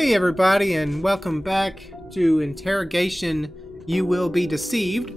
Hey everybody and welcome back to Interrogation You Will Be Deceived.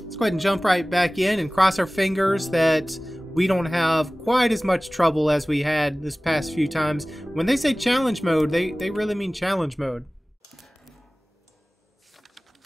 Let's go ahead and jump right back in and cross our fingers that we don't have quite as much trouble as we had this past few times. When they say challenge mode, they, they really mean challenge mode.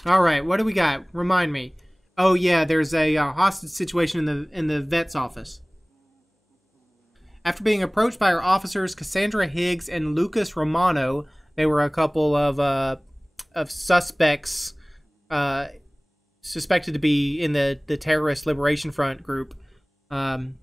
Alright, what do we got? Remind me. Oh yeah, there's a uh, hostage situation in the in the vet's office. After being approached by our officers, Cassandra Higgs and Lucas Romano, they were a couple of uh, of suspects uh, suspected to be in the the terrorist liberation front group. Um,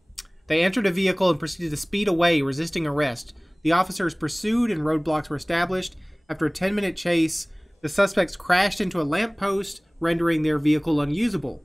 they entered a vehicle and proceeded to speed away, resisting arrest. The officers pursued and roadblocks were established. After a 10 minute chase, the suspects crashed into a lamppost, rendering their vehicle unusable.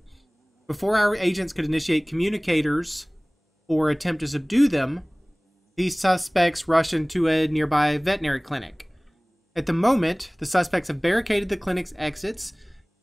Before our agents could initiate communicators or attempt to subdue them, these suspects rushed into a nearby veterinary clinic. At the moment, the suspects have barricaded the clinic's exits.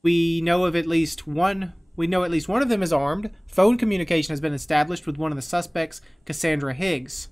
We know of at least one we know at least one of them is armed. Phone communication has been established with one of the suspects, Cassandra Higgs.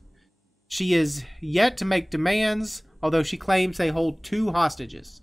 She is yet to make demands, although she claims they hold two hostages.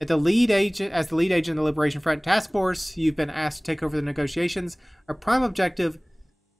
At the lead agent, as the lead agent of the Liberation Front Task Force, you've been asked to take over the negotiations. Our prime objective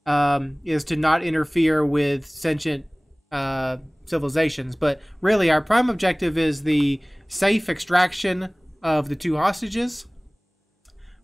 um, is to not interfere with sentient uh, civilizations, but really our prime objective is the safe extraction of the two hostages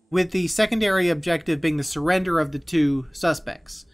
with the secondary objective being the surrender of the two suspects.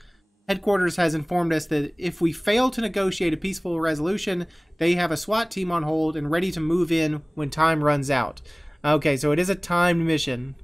Headquarters has informed us that if we fail to negotiate a peaceful resolution, they have a SWAT team on hold and ready to move in when time runs out. Okay, so it is a timed mission.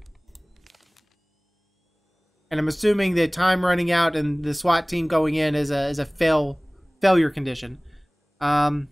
And I'm assuming that time running out and the SWAT team going in is a is a fail failure condition. Um,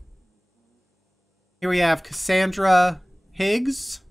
here we have Cassandra Higgs,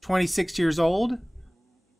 26 years old,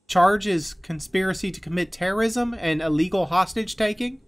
charge is conspiracy to commit terrorism and illegal hostage taking.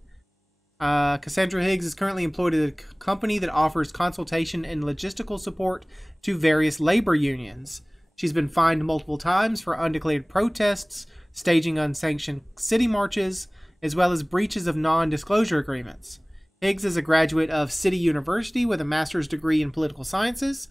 Uh, Cassandra Higgs is currently employed at a company that offers consultation and logistical support to various labor unions. She's been fined multiple times for undeclared protests, staging unsanctioned city marches, as well as breaches of non disclosure agreements. Higgs is a graduate of City University with a master's degree in political sciences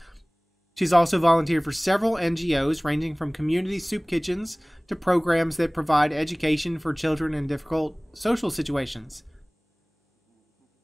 She's also volunteered for several NGOs, ranging from community soup kitchens to programs that provide education for children in difficult social situations.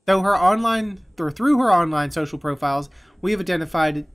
Though her online, or through her online social profiles, we have identified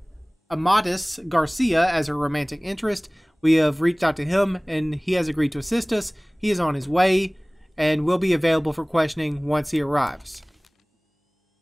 Amadis Garcia as her romantic interest. We have reached out to him, and he has agreed to assist us. He is on his way, and will be available for questioning once he arrives.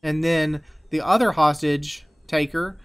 And then the other hostage taker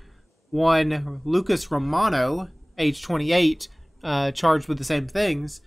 one Lucas Romano, age 28, uh, charged with the same things.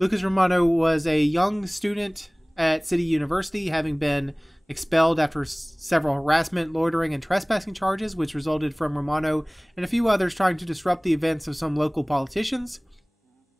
Lucas Romano was a young student at City University, having been expelled after several harassment, loitering, and trespassing charges, which resulted from Romano and a few others trying to disrupt the events of some local politicians.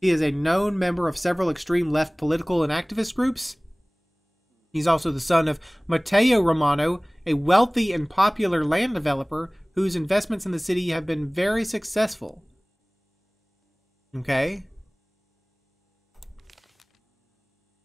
He is a known member of several extreme left political and activist groups. He's also the son of Matteo Romano, a wealthy and popular land developer whose investments in the city have been very successful. Okay.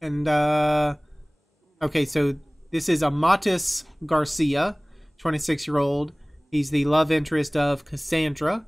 And, uh, okay, so this is Amatis Garcia, 26 year old. He's the love interest of Cassandra.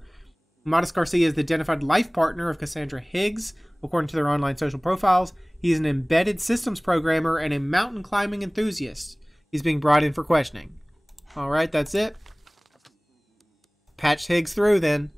Amatis Garcia is the identified life partner of Cassandra Higgs, according to their online social profiles. He is an embedded systems programmer and a mountain climbing enthusiast. He's being brought in for questioning. All right, that's it. Patch Higgs through then.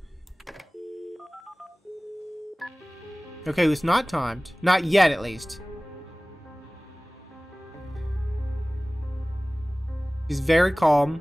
Okay, it's not timed. Not yet, at least. She's very calm.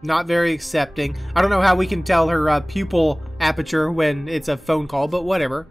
Not very accepting. I don't know how we can tell her uh, pupil aperture when it's a phone call, but whatever.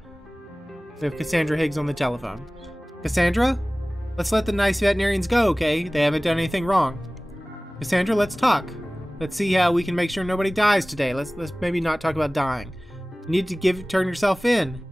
We have Cassandra Higgs on the telephone. Cassandra? Let's let the nice veterinarians go, okay? They haven't done anything wrong. Cassandra, let's talk. Let's see how we can make sure nobody dies today. Let's let's maybe not talk about dying. You need to give turn yourself in.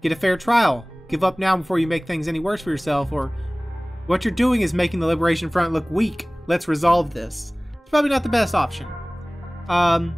Get a fair trial. Give up now before you make things any worse for yourself or what you're doing is making the Liberation Front look weak. Let's resolve this. It's probably not the best option. Um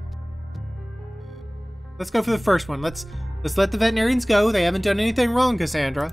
Let's go for the first one. Let's let's let the veterinarians go. They haven't done anything wrong, Cassandra.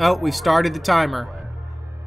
Oh, we've started the timer.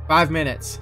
Five minutes.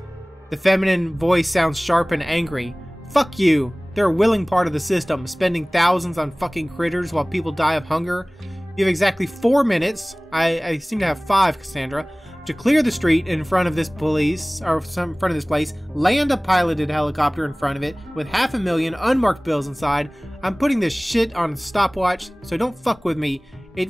The feminine voice sounds sharp and angry. Fuck you! They're a willing part of the system, spending thousands on fucking critters while people die of hunger. You have exactly four minutes, I, I seem to have five, Cassandra, to clear the street in front of this police, or some in front of this place, land a piloted helicopter in front of it with half a million unmarked bills inside. I'm putting this shit on a stopwatch, so don't fuck with me. It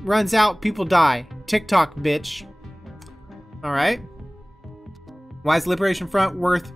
runs out, people die. TikTok, bitch. Alright. Why is Liberation Front worth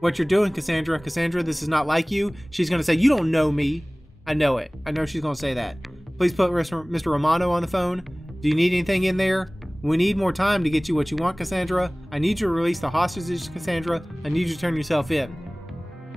what you're doing, Cassandra? Cassandra, this is not like you. She's gonna say, you don't know me. I know it. I know she's gonna say that. Please put Mr. Romano on the phone. Do you need anything in there? We need more time to get you what you want, Cassandra. I need you to release the hostages, Cassandra. I need you to turn yourself in.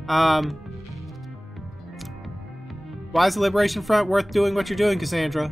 Um, why is the Liberation Front worth doing what you're doing, Cassandra?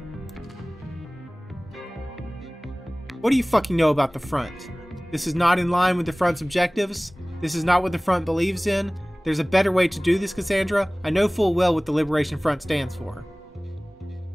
What do you fucking know about the front? This is not in line with the front's objectives. This is not what the front believes in. There's a better way to do this, Cassandra. I know full well what the Liberation Front stands for.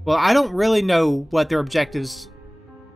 Well, I don't really know what their objectives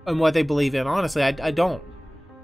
and what they believe in. Honestly, I, I don't.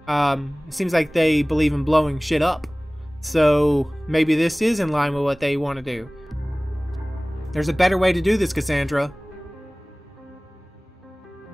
Um, it seems like they believe in blowing shit up. So maybe this is in line with what they want to do. There's a better way to do this, Cassandra.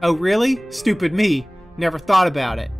Oh, really? Stupid me. Never thought about it.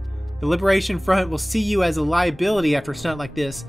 The Liberation Front will see you as a liability after a stunt like this.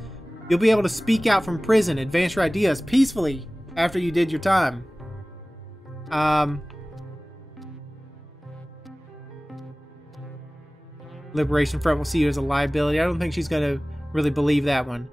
You'll be able to speak out from prison, advance your ideas peacefully after you did your time. Um, Liberation Front will see you as a liability. I don't think she's going to really believe that one.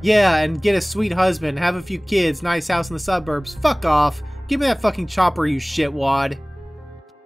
Yeah, and get a sweet husband, have a few kids, nice house in the suburbs. Fuck off. Give me that fucking chopper, you shitwad.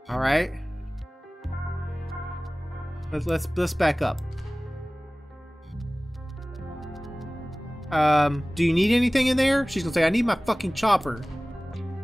Alright. Let's, let's, let's back up. Um, do you need anything in there? She's gonna say, I need my fucking chopper.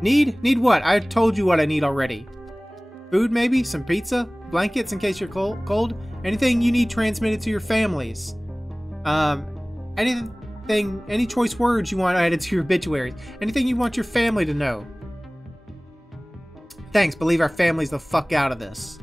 Need? Need what? I told you what I need already. Food, maybe? Some pizza? Blankets in case you're cold? Anything you need transmitted to your families? Um, anything, any choice words you want added to your obituaries? Anything you want your family to know? Thanks, believe our families the fuck out of this.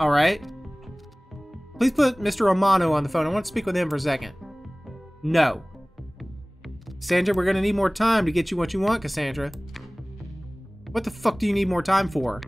Alright. Please put Mr. Romano on the phone. I want to speak with him for a second. No. Cassandra, we're gonna need more time to get you what you want, Cassandra. What the fuck do you need more time for?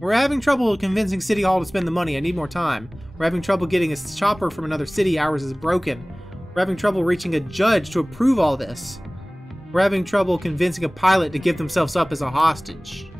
We're having trouble convincing City Hall to spend the money. I need more time. We're having trouble getting a chopper from another city. Ours is broken. We're having trouble reaching a judge to approve all this. We're having trouble convincing a pilot to give themselves up as a hostage.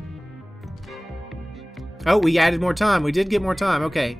Oh, we added more time. We did get more time. Okay.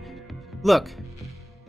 Look.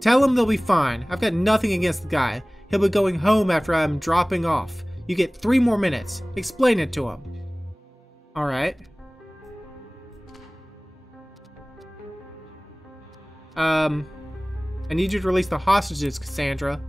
Tell him they'll be fine. I've got nothing against the guy. He'll be going home after I'm dropping off. You get three more minutes. Explain it to him. Alright. Um, I need you to release the hostages, Cassandra.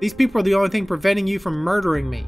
These people are the only thing preventing you from murdering me.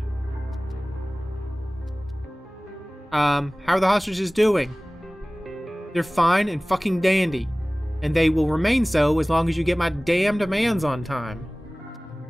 Um, how are the hostages doing? They're fine and fucking dandy. And they will remain so as long as you get my damn demands on time.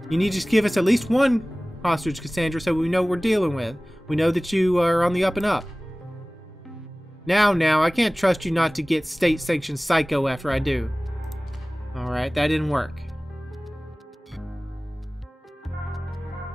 You need to just give us at least one hostage, Cassandra, so we know what we're dealing with. We know that you are on the up and up. Now, now, I can't trust you not to get state-sanctioned psycho after I do. Alright, that didn't work.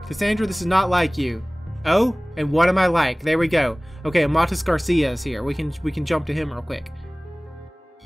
Cassandra, this is not like you. Oh, and what am I like? There we go. Okay, Amatis Garcia is here. We can we can jump to him real quick.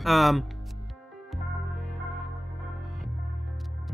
Um,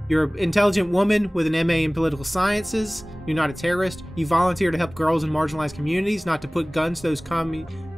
You're an intelligent woman with an MA in political sciences. You're not a terrorist. You volunteer to help girls in marginalized communities, not to put guns to those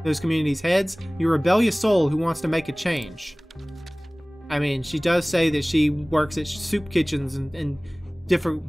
those communities' heads. You're a rebellious soul who wants to make a change. I mean, she does say that she works at soup kitchens and, and different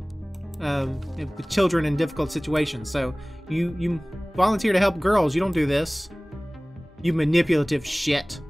um, with children in difficult situations. So you you volunteer to help girls. You don't do this. You manipulative shit.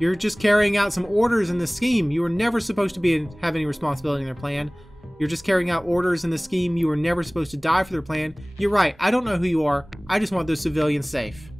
You're just carrying out some orders in the scheme. You were never supposed to be have any responsibility in their plan. You're just carrying out orders in the scheme. You were never supposed to die for their plan. You're right. I don't know who you are. I just want those civilians safe.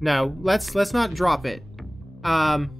No, let's let's not drop it. Um,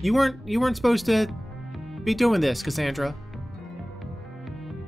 you weren't you weren't supposed to be doing this, Cassandra.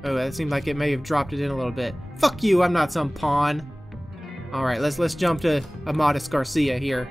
Oh, that seemed like it may have dropped it in a little bit. Fuck you! I'm not some pawn. All right, let's let's jump to Amatis Garcia here.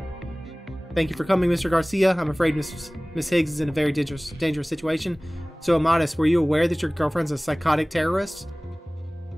Thank you for coming, Mr. Garcia. I'm afraid Miss Higgs is in a very dangerous dangerous situation. So, Amadis, were you aware that your girlfriend's a psychotic terrorist?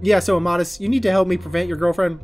Yeah, so, Amadis, you need to help me prevent your girlfriend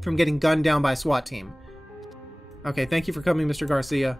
from getting gunned down by a SWAT team. Okay, thank you for coming, Mr. Garcia.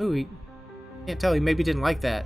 Ooh, he can't tell. He maybe didn't like that.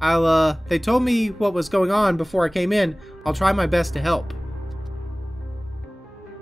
I'll, uh, they told me what was going on before I came in. I'll try my best to help.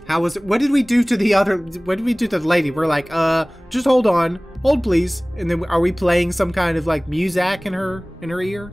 How was it? What did we do to the other, what did we do to the lady? We're like, uh, just hold on. Hold, please. And then are we playing some kind of, like, music in her, in her ear?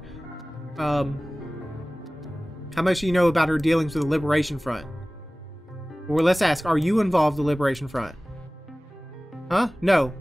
Um, how much do you know about her dealings with the Liberation Front? Or let's ask, are you involved in the Liberation Front? Huh? No.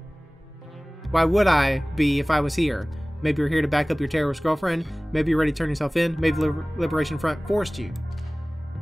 Why would I be if I was here? Maybe you're here to back up your terrorist girlfriend. Maybe you're ready to turn yourself in. Maybe the Liberation Front forced you.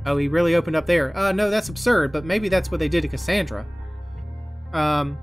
Oh, he really opened up there. Uh, no, that's absurd, but maybe that's what they did to Cassandra. Um,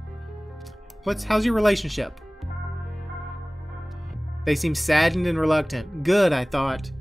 what's, how's your relationship? They seem saddened and reluctant. Good, I thought.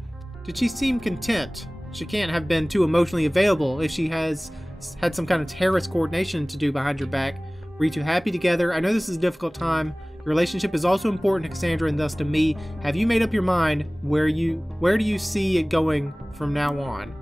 Did she seem content? She can't have been too emotionally available if she has had some kind of terrorist coordination to do behind your back. Were you too happy together? I know this is a difficult time. Your relationship is also important to Cassandra and thus to me. Have you made up your mind where you where do you see it going from now on?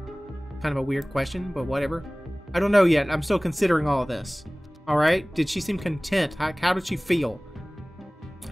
Kind of a weird question, but whatever. I don't know yet. I'm still considering all this. Alright? Did she seem content? How, how did she feel?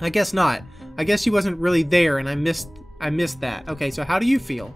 I guess not. I guess she wasn't really there and I missed I missed that. Okay, so how do you feel?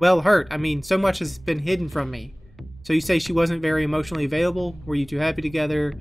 Well, hurt. I mean, so much has been hidden from me. So you say she wasn't very emotionally available? Were you too happy together?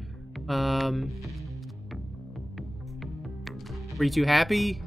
Um, were you too happy?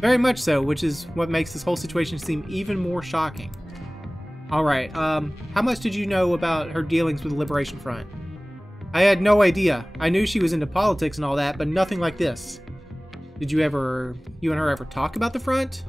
Very much so, which is what makes this whole situation seem even more shocking. Alright, um, how much did you know about her dealings with the Liberation Front? I had no idea. I knew she was into politics and all that, but nothing like this. Did you ever, you and her ever talk about the front?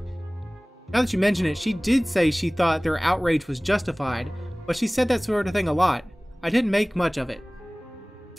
Now that you mention it, she did say she thought their outrage was justified, but she said that sort of thing a lot. I didn't make much of it.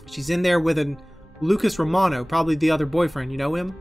She's in there with an Lucas Romano, probably the other boyfriend. You know him?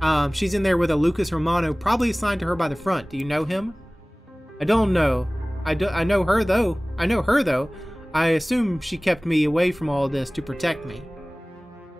Um, she's in there with a Lucas Romano, probably assigned to her by the front. Do you know him? I don't know. I, do, I know her, though. I know her, though. I assume she kept me away from all this to protect me.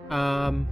Um,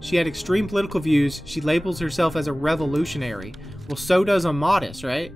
she had extreme political views. She labels herself as a revolutionary. Well, so does Amadis, right?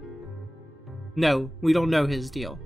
No, we don't know his deal.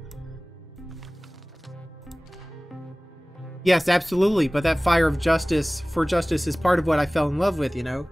Yes, absolutely, but that fire of justice for justice is part of what I fell in love with, you know?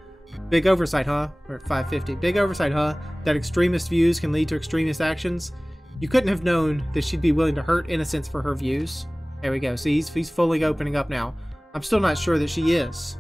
Big oversight, huh? Or 550. Big oversight, huh? That extremist views can lead to extremist actions? You couldn't have known that she'd be willing to hurt innocents for her views. There we go. See, he's, he's fully opening up now. I'm still not sure that she is.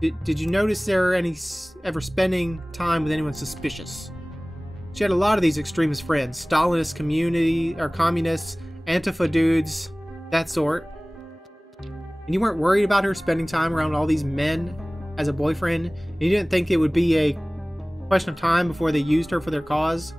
Did, did you notice there any ever spending time with anyone suspicious? She had a lot of these extremist friends. Stalinist community, or communists, Antifa dudes, that sort. And you weren't worried about her spending time around all these men as a boyfriend? And you didn't think it would be a question of time before they used her for their cause?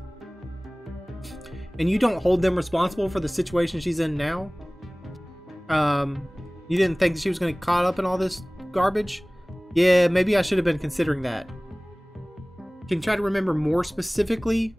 And you don't hold them responsible for the situation she's in now? Um, you didn't think she was going to get caught up in all this garbage? Yeah, maybe I should have been considering that. Can you try to remember more specifically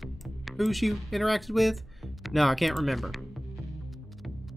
who she interacted with? No, I can't remember.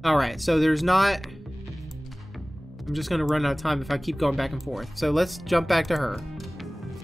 Alright, so there's not... Just going to run out of time if I keep going back and forth. So let's jump back to her.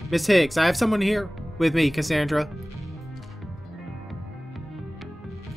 Miss Higgs, I have someone here with me, Cassandra.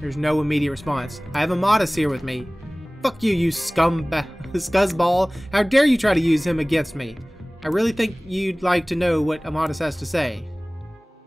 There's no immediate response. I have Amadis here with me. Fuck you, you scum scuzzball. How dare you try to use him against me? I really think you'd like to know what Amadis has to say.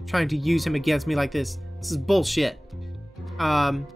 Trying to use him against me like this. This is bullshit. Um,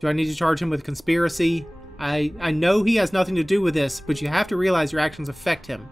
do I need to charge him with conspiracy? I, I know he has nothing to do with this, but you have to realize your actions affect him.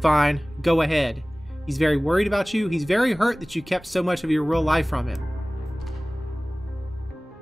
Fine, go ahead. He's very worried about you. He's very hurt that you kept so much of your real life from him.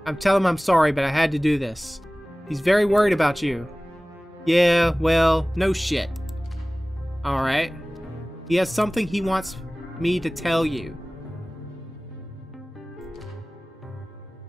I'm telling him I'm sorry, but I had to do this. He's very worried about you. Yeah, well, no shit. Alright. He has something he wants me to tell you.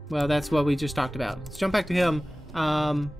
Well, that's what we just talked about. Let's jump back to him. Um,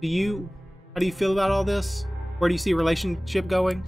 do you, how do you feel about all this? Where do you see relationship going?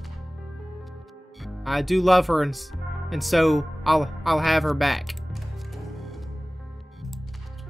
I do love her, and and so I'll I'll have her back.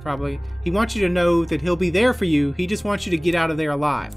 Probably. He wants you to know that he'll be there for you. He just wants you to get out of there alive.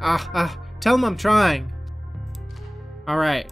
Ah, ah, tell him I'm trying. Alright.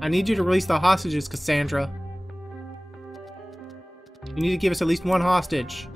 I need you to release the hostages, Cassandra. You need to give us at least one hostage.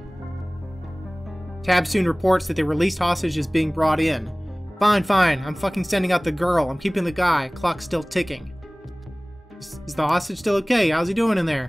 Tab soon reports that the released hostage is being brought in. Fine, fine. I'm fucking sending out the girl. I'm keeping the guy. Clock's still ticking. Is, is the hostage still okay? How's he doing in there?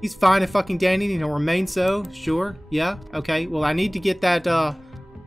He's fine and fucking dandy and he'll remain so. Sure. Yeah. Okay. Well, I need to get that, uh,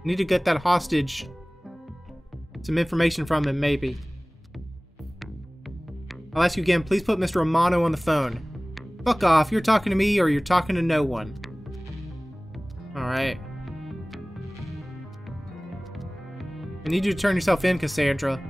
need to get that hostage. Some information from him, maybe. I'll ask you again, please put Mr. Romano on the phone. Fuck off, you're talking to me or you're talking to no one. Alright. I need you to turn yourself in, Cassandra.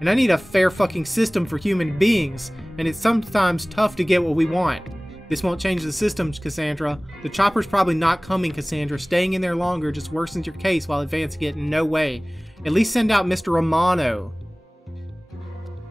And I need a fair fucking system for human beings, and it's sometimes tough to get what we want. This won't change the systems, Cassandra. The chopper's probably not coming, Cassandra. Staying in there longer just worsens your case while advancing it in no way. At least send out Mr. Romano.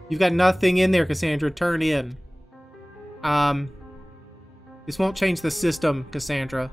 You've got nothing in there, Cassandra. Turn in. Um, this won't change the system, Cassandra.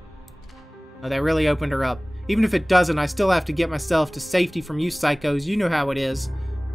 Oh, that really opened her up. Even if it doesn't, I still have to get myself to safety from you psychos. You know how it is.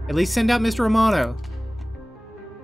At least send out Mr. Romano.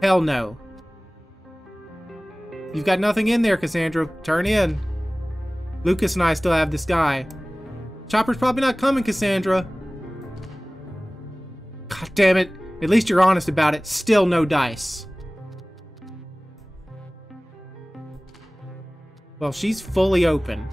Hell no. You've got nothing in there, Cassandra. Turn in. Lucas and I still have this guy. Chopper's probably not coming, Cassandra. God damn it. At least you're honest about it. Still no dice. Well, she's fully open.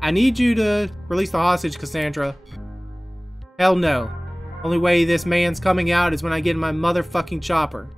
I need you to release the hostage, Cassandra. Hell no. Only way this man's coming out is when I get in my motherfucking chopper.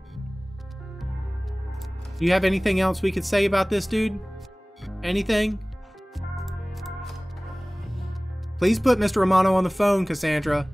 Do you have anything else we could say about this dude? Anything? Please put Mr. Romano on the phone, Cassandra.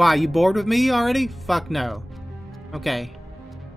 Why, you bored with me already? Fuck no. Okay.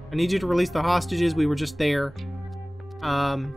I need you to release the hostages. We were just there. Um,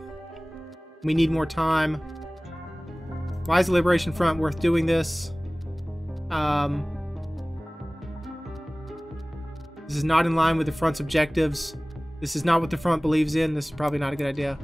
we need more time. Why is the Liberation Front worth doing this? Um, this is not in line with the Front's objectives. This is not what the Front believes in. This is probably not a good idea.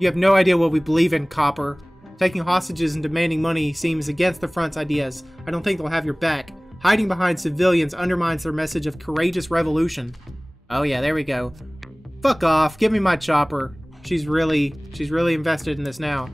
You have no idea what we believe in, Copper. Taking hostages and demanding money seems against the Front's ideas. I don't think they'll have your back. Hiding behind civilians undermines their message of courageous revolution. Oh yeah, there we go. Fuck off, give me my chopper. She's really, she's really invested in this now.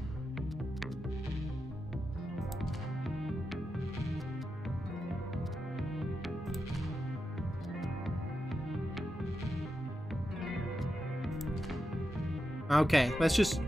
Okay, let's just...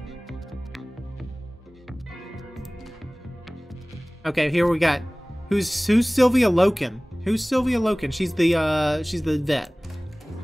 Okay, here we got Who's who's Sylvia Loken? Who's Sylvia Loken? She's the uh she's the vet.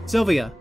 Sylvia,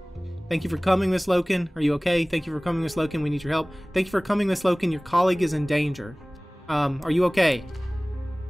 thank you for coming, Miss Loken. Are you okay? Thank you for coming, Miss Loken. We need your help. Thank you for coming, Miss Loken. Your colleague is in danger. Um, are you okay?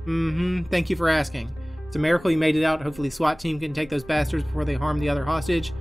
Mm-hmm. Thank you for asking. It's a miracle you made it out. Hopefully SWAT team can take those bastards before they harm the other hostage.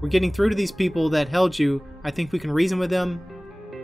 We're getting through to these people that held you. I think we can reason with them.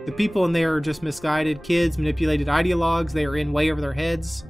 The people in there are just misguided kids, manipulated ideologues. They are in way over their heads.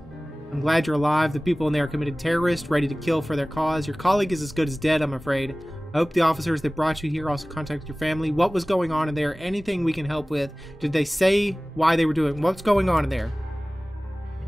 I'm glad you're alive. The people in there are committed terrorists, ready to kill for their cause. Your colleague is as good as dead, I'm afraid. I hope the officers that brought you here also contacted your family. What was going on in there? Anything we can help with? Did they say why they were doing? What's going on in there?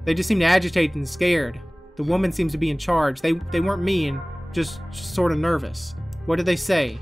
They just seemed agitated and scared. The woman seems to be in charge. They they weren't mean, just, just sort of nervous. What did they say?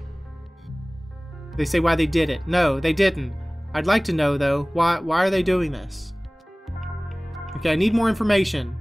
They say why they did it. No, they didn't. I'd like to know though. Why why are they doing this? Okay, I need more information.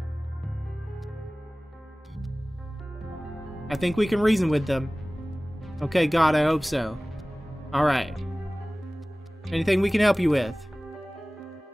I think we can reason with them. Okay, God, I hope so. Alright. Anything we can help you with?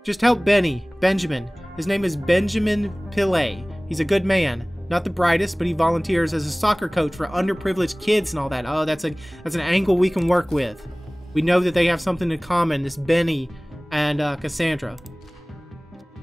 Just help Benny. Benjamin. His name is Benjamin Pillay. He's a good man. Not the brightest, but he volunteers as a soccer coach for underprivileged kids and all that. Oh, that's a that's an angle we can work with. We know that they have something in common, this Benny and uh, Cassandra.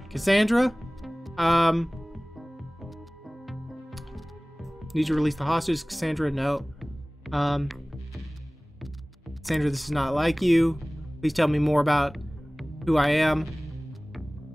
Cassandra? Um, Need to release the hostages. Cassandra, no. Um, Cassandra, this is not like you. Please tell me more about who I am.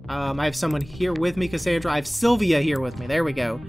Um, I have someone here with me, Cassandra. I have Sylvia here with me. There we go.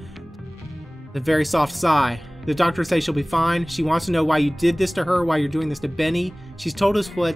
The very soft sigh. The doctor says she'll be fine. She wants to know why you did this to her, why you're doing this to Benny. She's told us what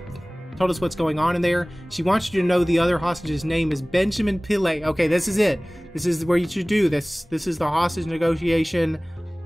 told us what's going on in there. She wants you to know the other hostage's name is Benjamin Pillay. Okay, this is it. This is where you should do this. This is the hostage negotiation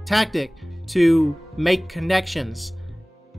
tactic to make connections.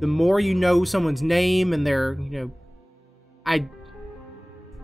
The more you know someone's name and their, you know, I,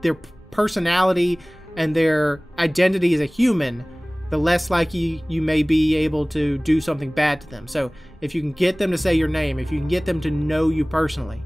their personality and their identity as a human, the less likely you may be able to do something bad to them. So if you can get them to say your name, if you can get them to know you personally,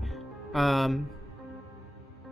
um,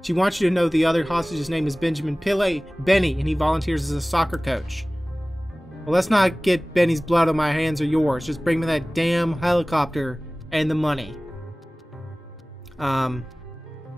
she wants you to know the other hostage's name is Benjamin Pillay, Benny, and he volunteers as a soccer coach. Well, let's not get Benny's blood on my hands or yours. Just bring me that damn helicopter and the money. Um,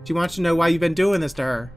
she wants to know why you've been doing this to her.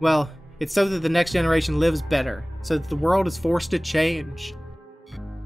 Well, it's so that the next generation lives better, so that the world is forced to change.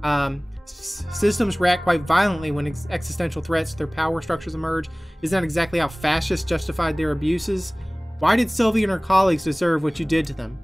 Um, systems react quite violently when ex existential threats to their power structures emerge. Isn't that exactly how fascists justified their abuses? Why did Sylvia and her colleagues deserve what you did to them?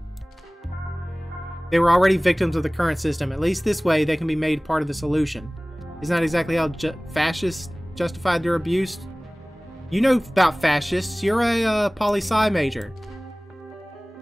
They were already victims of the current system. At least this way, they can be made part of the solution. Isn't that exactly how ju fascists justified their abuse? You know about fascists. You're a uh, poli-sci major.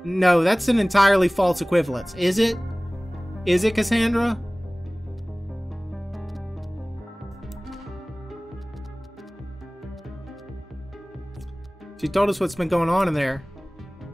No, that's an entirely false equivalence. Is it? Is it, Cassandra? She told us what's been going on in there.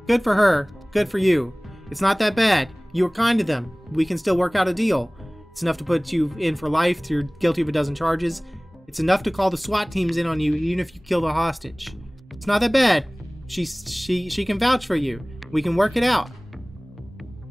Good for her. Good for you. It's not that bad. You were kind to them. We can still work out a deal. It's enough to put you in for life. You're guilty of a dozen charges. It's enough to call the SWAT teams in on you, even if you kill the hostage. It's not that bad. She she she can vouch for you. We can work it out.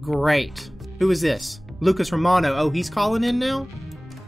Great. Who is this? Lucas Romano. Oh, he's calling in now?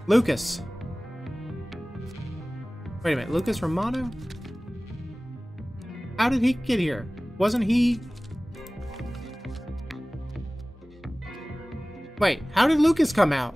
Lucas. Wait a minute. Lucas Romano? How did he get here? Wasn't he... Wait, how did Lucas come out?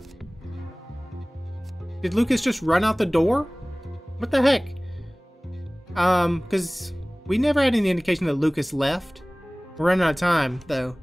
Did Lucas just run out the door? What the heck? Um, because we never had any indication that Lucas left. We're running out of time, though.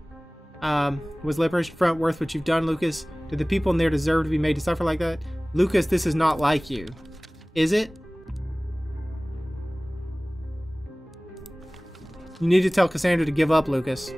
Um, was Liberation Front worth what you've done, Lucas? Did the people in there deserve to be made to suffer like that? Lucas, this is not like you. Is it? You need to tell Cassandra to give up, Lucas.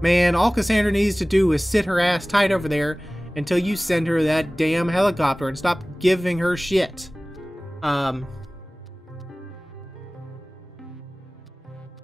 Man, all Cassandra needs to do is sit her ass tight over there until you send her that damn helicopter and stop giving her shit. Um,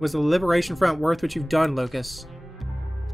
Was the Liberation Front worth what you've done, Lucas?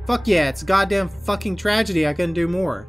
Fuck yeah, it's a goddamn fucking tragedy. I couldn't do more.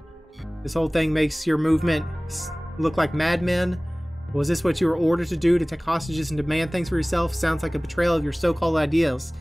This whole thing makes your movement look like madmen. Was this what you were ordered to do, to take hostages and demand things for yourself? Sounds like a betrayal of your so-called ideals.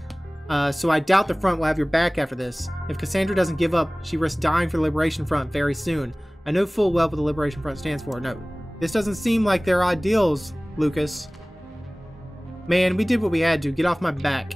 Uh, so I doubt the front will have your back after this. If Cassandra doesn't give up, she risks dying for the Liberation Front very soon. I know full well what the Liberation Front stands for. No, this doesn't seem like their ideals, Lucas. Man, we did what we had to. Get off my back.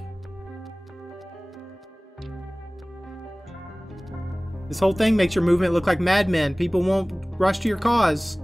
This whole thing makes your movement look like madmen. People won't rush to your cause.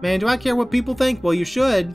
Man, do I care what people think? Well, you should.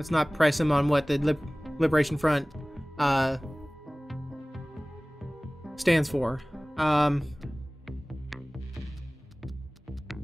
Let's not press him on what the Lib Liberation Front uh, stands for. Um,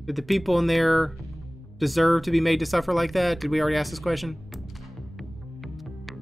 did the people in there deserve to be made to suffer like that? Did we already ask this question?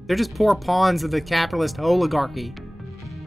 They're just poor pawns of the capitalist oligarchy.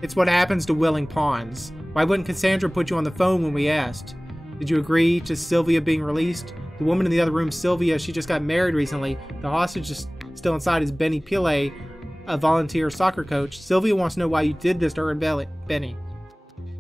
It's what happens to willing pawns. Why wouldn't Cassandra put you on the phone when we asked? Did you agree to Sylvia being released? The woman in the other room, Sylvia, she just got married recently. The hostage is still inside is Benny Pillay, a volunteer soccer coach. Sylvia wants to know why you did this to her and Benny.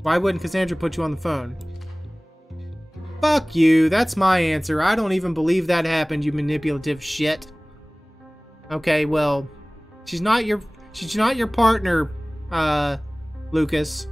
Why wouldn't Cassandra put you on the phone? Fuck you, that's my answer. I don't even believe that happened, you manipulative shit. Okay, well, she's not your she's not your partner, uh, Lucas.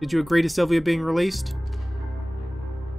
Did you agree to Sylvia being released?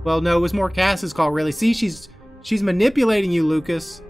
Well, no, it was more Cass's call, really. See, she's she's manipulating you, Lucas.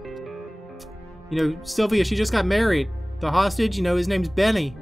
You know, Sylvia, she just got married. The hostage, you know, his name's Benny.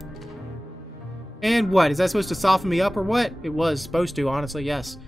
And what? Is that supposed to soften me up or what? It was supposed to, honestly, yes.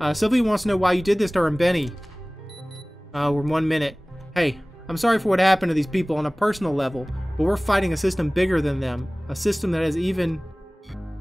Uh, Sylvia wants to know why you did this to her and Benny. Uh, we're one minute. Hey, I'm sorry for what happened to these people on a personal level, but we're fighting a system bigger than them. A system that has even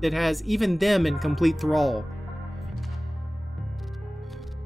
that has even them in complete thrall.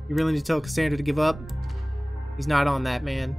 You really need to tell Cassandra to give up? He's not on that, man.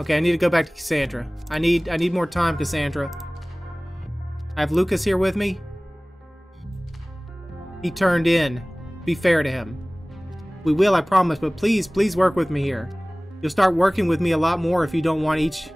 Okay, I need to go back to Cassandra. I need I need more time, Cassandra. I have Lucas here with me. He turned in. Be fair to him. We will, I promise, but please, please work with me here. You'll start working with me a lot more if you don't want each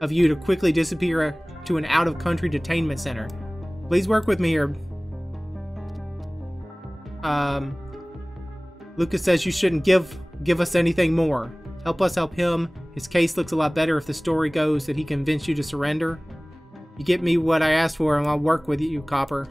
of you to quickly disappear to an out-of-country detainment center. Please work with me here. Um, Lucas says you shouldn't give give us anything more. Help us help him. His case looks a lot better if the story goes that he convinced you to surrender. You get me what I asked for and I'll work with you, Copper.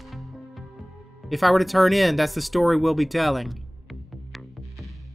If I were to turn in, that's the story we'll be telling.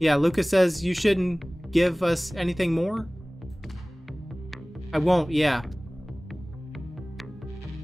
Yeah, Lucas says you shouldn't give us anything more? I won't, yeah.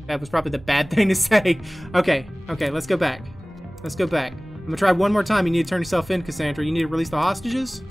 That was probably the bad thing to say. Okay, okay, let's go back. Let's go back. I'm gonna try one more time. You need to turn yourself in, Cassandra. You need to release the hostages?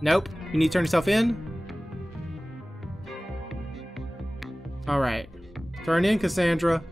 Nope. You need to turn yourself in? Alright. Turn in, Cassandra.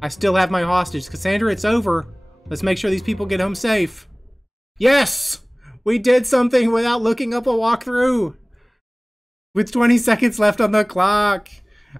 I still have my hostage. Cassandra, it's over. Let's make sure these people get home safe. Yes! We did something without looking up a walkthrough! With 20 seconds left on the clock!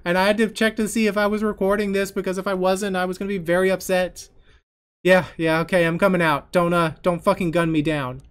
And I had to check to see if I was recording this because if I wasn't, I was going to be very upset. Yeah, yeah, okay, I'm coming out. Don't, uh, don't fucking gun me down.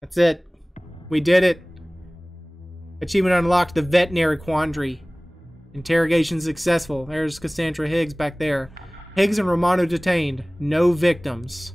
That's it. We did it. Achievement unlocked, the veterinary quandary. Interrogation successful. There's Cassandra Higgs back there. Higgs and Romano detained. No victims.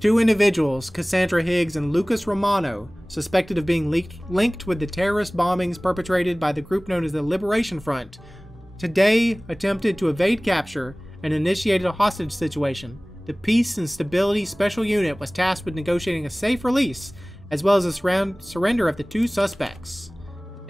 Two individuals, Cassandra Higgs and Lucas Romano, suspected of being linked with the terrorist bombings perpetrated by the group known as the Liberation Front, today attempted to evade capture and initiated a hostage situation. The Peace and Stability Special Unit was tasked with negotiating a safe release, as well as the surrender of the two suspects.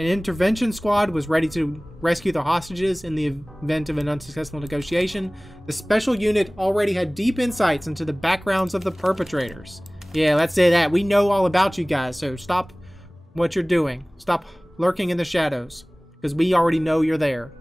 An intervention squad was ready to rescue the hostages in the event of an unsuccessful negotiation. The special unit already had deep insights into the backgrounds of the perpetrators. Yeah, let's say that. We know all about you guys, so stop what you're doing. Stop lurking in the shadows, because we already know you're there.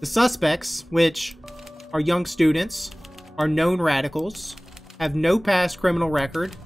The suspects, which are young students, are known radicals, have no past criminal record,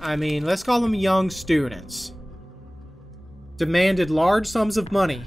I mean, let's call them young students, demanded large sums of money,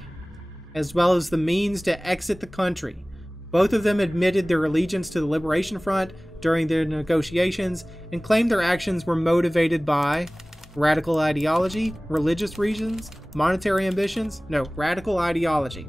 as well as the means to exit the country. Both of them admitted their allegiance to the Liberation Front during their negotiations and claimed their actions were motivated by radical ideology, religious reasons, monetary ambitions, no, radical ideology.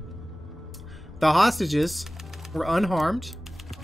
The hostages were unharmed,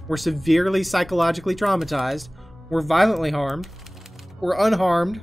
were severely psychologically traumatized, were violently harmed, were unharmed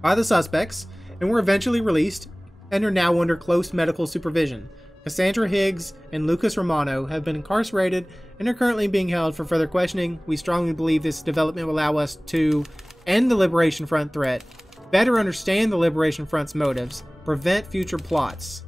by the suspects and were eventually released and are now under close medical supervision. Cassandra Higgs and Lucas Romano have been incarcerated and are currently being held for further questioning. We strongly believe this development will allow us to end the Liberation Front threat, better understand the Liberation Front's motives, prevent future plots.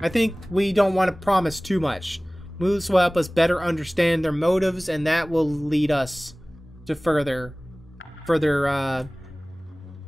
I think we don't want to promise too much. Moves will help us better understand their motives, and that will lead us to further further uh,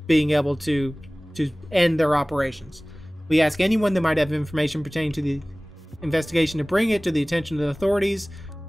being able to to end their operations. We ask anyone that might have information pertaining to the investigation to bring it to the attention of the authorities.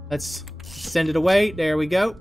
Let's send it away. There we go.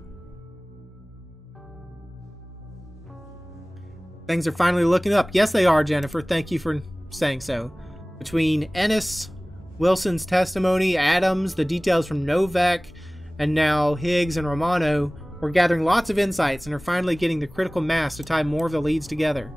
Things are finally looking up. Yes, they are, Jennifer. Thank you for saying so. Between Ennis, Wilson's testimony, Adams, the details from Novak, and now Higgs and Romano, we're gathering lots of insights and are finally getting the critical mass to tie more of the leads together.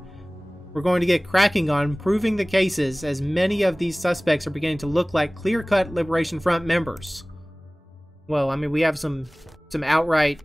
We're going to get cracking on proving the cases as many of these suspects are beginning to look like clear-cut Liberation Front members. Well, I mean, we have some some outright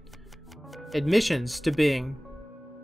admissions to being.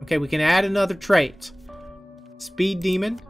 Okay, we can add another trait. Speed Demon.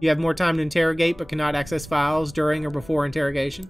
You have more time to interrogate but cannot access files during or before interrogation.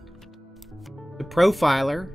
The Profiler.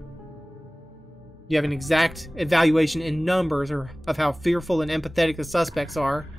You have an exact evaluation in numbers or of how fearful and empathetic the suspects are.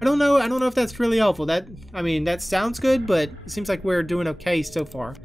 I don't know. I don't know if that's really helpful. That I mean, that sounds good, but it seems like we're doing okay so far.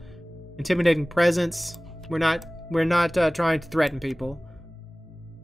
Intimidating presence. We're not. We're not uh, trying to threaten people.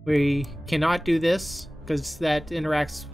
We cannot do this because that interacts.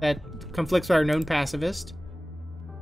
That conflicts with our known pacifist.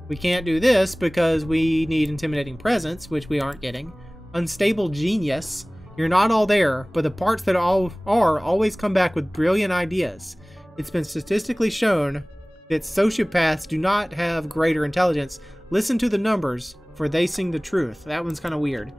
We can't do this because we need intimidating presence, which we aren't getting. Unstable genius. You're not all there, but the parts that all are always come back with brilliant ideas. It's been statistically shown that sociopaths do not have greater intelligence. Listen to the numbers, for they sing the truth. That one's kind of weird.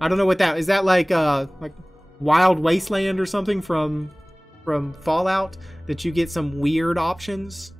I don't know what that is. That like uh like Wild Wasteland or something from from Fallout that you get some weird options.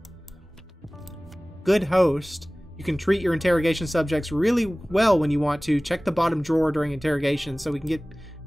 Good host. You can treat your interrogation subjects really well when you want to. Check the bottom drawer during interrogation so we can get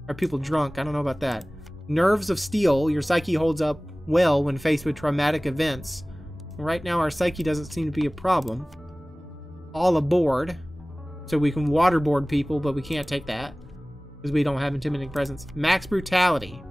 our people drunk. I don't know about that. Nerves of steel. Your psyche holds up well when faced with traumatic events. Right now, our psyche doesn't seem to be a problem. All aboard. So we can waterboard people, but we can't take that. Because we don't have intimidating presence. Max brutality.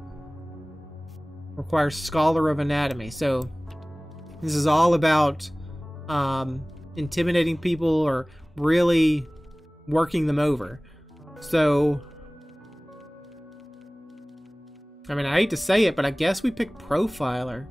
Requires scholar of anatomy. So this is all about um, intimidating people or really working them over. So I mean, I hate to say it, but I guess we picked Profiler.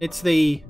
It's the...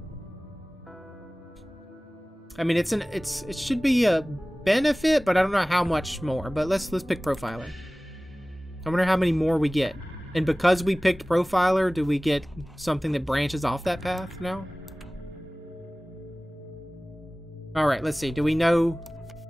I mean, it's an it's it should be a benefit, but I don't know how much more. But let's let's pick Profiler. I wonder how many more we get. And because we picked Profiler, do we get something that branches off that path now? Alright, let's see. Do we know...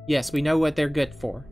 Yes, we know what they're good for.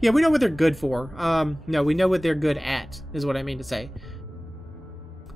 Yeah, we know what they're good for. Um, no, we know what they're good at, is what I mean to say.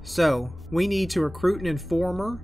So, we need to recruit an informer,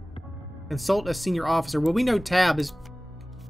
consult a senior officer. Well, we know Tab is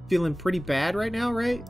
feeling pretty bad right now, right?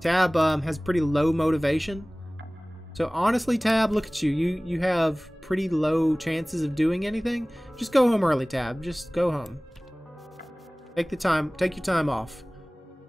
Tab um, has pretty low motivation. So honestly, Tab, look at you. You you have pretty low chances of doing anything. Just go home early, Tab. Just go home. Take the time. Take your time off.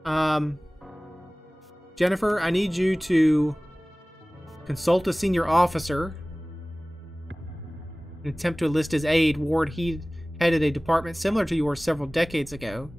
Um, Jennifer, I need you to consult a senior officer and attempt to enlist his aid. Ward, he headed a department similar to yours several decades ago.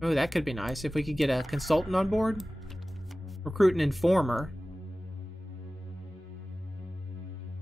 Oh, that could be nice. If we could get a consultant on board. Recruit an informer.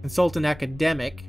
Consult an academic.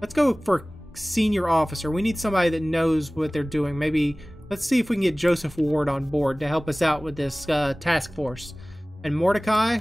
Let's go for senior officer. We need somebody that knows what they're doing. Maybe Let's see if we can get Joseph Ward on board to help us out with this uh, task force. And Mordecai,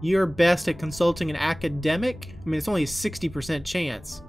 you're best at consulting an academic. I mean, it's only a 60% chance.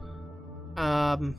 Um,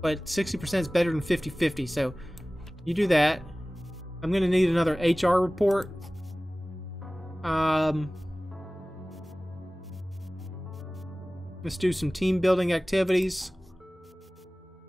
but 60% is better than 50-50, so you do that. I'm going to need another HR report. Um, let's do some team building activities.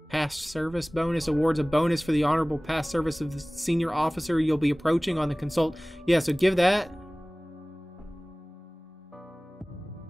Past service bonus awards a bonus for the honorable past service of the senior officer you'll be approaching on the consult. Yeah, so give that.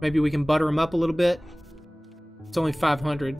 Maybe we can butter him up a little bit. It's only 500.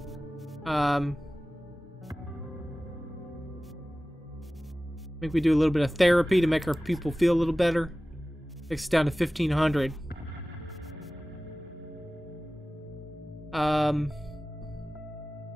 Um, I think we do a little bit of therapy to make our people feel a little better. Takes us down to 1500. Um,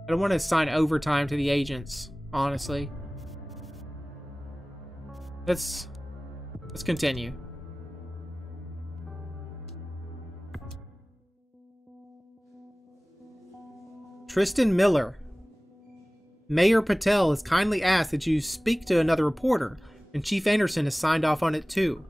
I don't want to assign overtime to the agents, honestly. Let's let's continue. Tristan Miller. Mayor Patel has kindly asked that you speak to another reporter, and Chief Anderson has signed off on it too.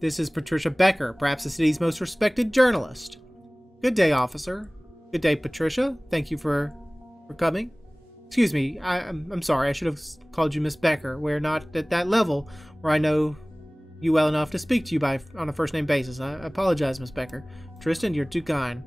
This is Patricia Becker, perhaps the city's most respected journalist. Good day, officer. Good day, Patricia. Thank you for for coming. Excuse me, I, am I'm, I'm sorry, I should have called you Miss Becker. We're not at that level where I know you well enough to speak to you by on a first name basis. I apologize, Miss Becker. Tristan, you're too kind.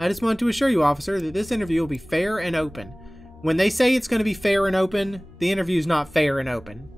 I just want to assure you, officer, that this interview will be fair and open. When they say it's going to be fair and open, the interview is not fair and open.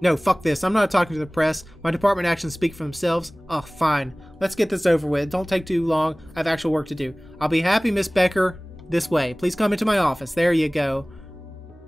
No, fuck this. I'm not talking to the press. My department actions speak for themselves. Oh, fine. Let's get this over with. Don't take too long. I have actual work to do. I'll be happy, Miss Becker. This way. Please come into my office. There you go.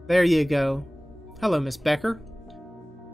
There you go. Hello, Miss Becker.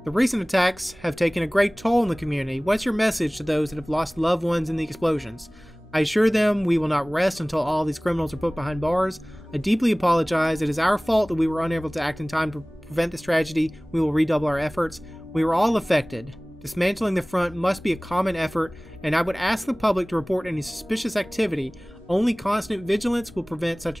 The recent attacks have taken a great toll on the community. What's your message to those that have lost loved ones in the explosions? I assure them we will not rest until all these criminals are put behind bars. I deeply apologize. It is our fault that we were unable to act in time to prevent this tragedy. We will redouble our efforts. We were all affected. Dismantling the front must be a common effort, and I would ask the public to report any suspicious activity. Only constant vigilance will prevent such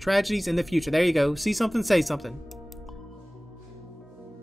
tragedies in the future. There you go. See something, say something.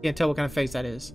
Can't tell what kind of face that is.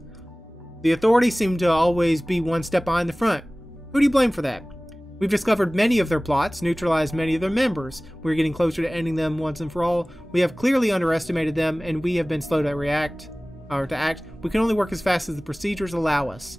The authorities seem to always be one step behind the front. Who do you blame for that? We've discovered many of their plots, neutralized many of their members. We're getting closer to ending them once and for all. We have clearly underestimated them, and we have been slow to react, or to act. We can only work as fast as the procedures allow us.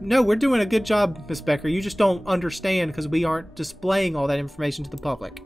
No, we're doing a good job, Miss Becker. You just don't understand because we aren't displaying all that information to the public.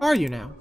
Are you now?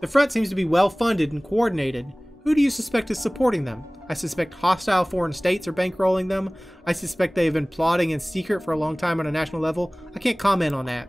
The front seems to be well funded and coordinated. Who do you suspect is supporting them? I suspect hostile foreign states are bankrolling them. I suspect they have been plotting in secret for a long time on a national level. I can't comment on that.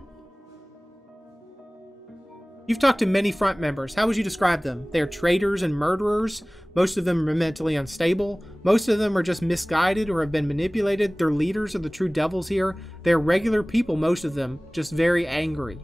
You've talked to many front members. How would you describe them? They are traitors and murderers. Most of them are mentally unstable. Most of them are just misguided or have been manipulated. Their leaders are the true devils here. They're regular people, most of them, just very angry.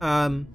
Um,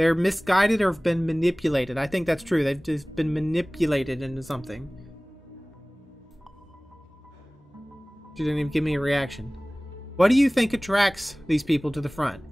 they're misguided or have been manipulated. I think that's true. They've just been manipulated into something. She didn't even give me a reaction. What do you think attracts these people to the front?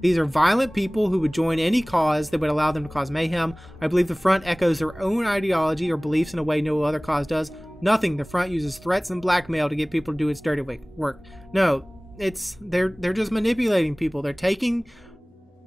These are violent people who would join any cause that would allow them to cause mayhem. I believe the front echoes their own ideology or beliefs in a way no other cause does. Nothing. The front uses threats and blackmail to get people to do its dirty work. No, it's they're they're just manipulating people. They're taking,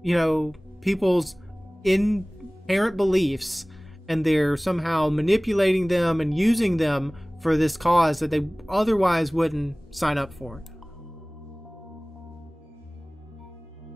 you know, people's inherent beliefs and they're somehow manipulating them and using them for this cause that they otherwise wouldn't sign up for.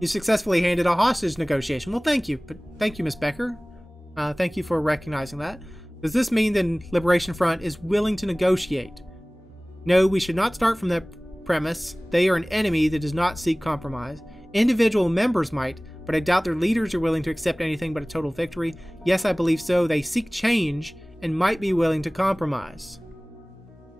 You successfully handed a hostage negotiation. Well, thank you. But thank you, Miss Becker. Uh, thank you for recognizing that. Does this mean that Liberation Front is willing to negotiate? No, we should not start from that premise. They are an enemy that does not seek compromise. Individual members might, but I doubt their leaders are willing to accept anything but a total victory. Yes, I believe so. They seek change and might be willing to compromise.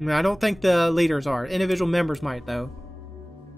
I, mean, I don't think the leaders are. Individual members might, though.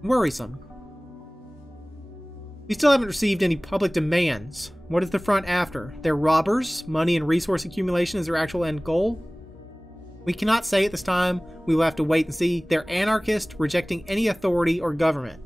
Worrisome. We still haven't received any public demands. What is the front after? They're robbers? Money and resource accumulation is their actual end goal? We cannot say at this time. We will have to wait and see. They're anarchist, rejecting any authority or government.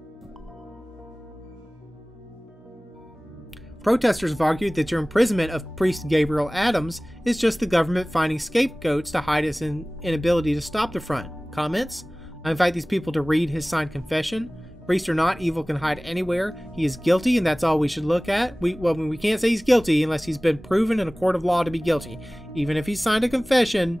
Protesters have argued that your imprisonment of priest Gabriel Adams is just the government finding scapegoats to hide its inability to stop the front. Comments? I invite these people to read his signed confession. Priest or not, evil can hide anywhere. He is guilty, and that's all we should look at. We well, we can't say he's guilty unless he's been proven in a court of law to be guilty. Even if he signed a confession,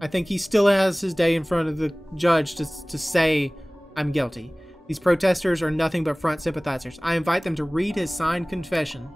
I think he still has his day in front of the judge to, to say, I'm guilty. These protesters are nothing but front sympathizers. I invite them to read his signed confession,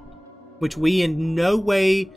which we in no way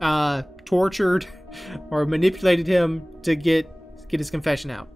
uh, tortured or manipulated him to get get his confession out.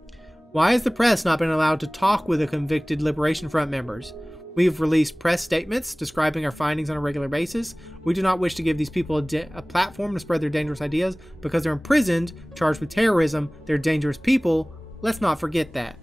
Why has the press not been allowed to talk with the convicted Liberation Front members? We have released press statements describing our findings on a regular basis. We do not wish to give these people a, a, platform to spread their dangerous ideas because they're imprisoned, charged with terrorism, they're dangerous people. Let's not forget that.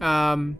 Um,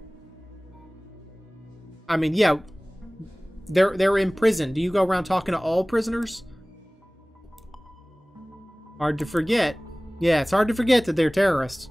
I mean, yeah, they're they're in prison. Do you go around talking to all prisoners? Hard to forget. Yeah, it's hard to forget that they're terrorists.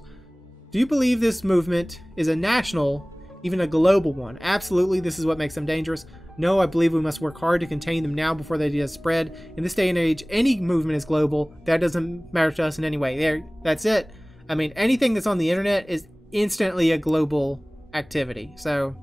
Do you believe this movement is a national, even a global one? Absolutely, this is what makes them dangerous. No, I believe we must work hard to contain them now before they ideas spread. In this day and age, any movement is global. That doesn't matter to us in any way. There, that's it. I mean, anything that's on the internet is instantly a global activity. So,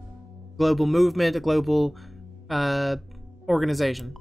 global movement, a global uh, organization.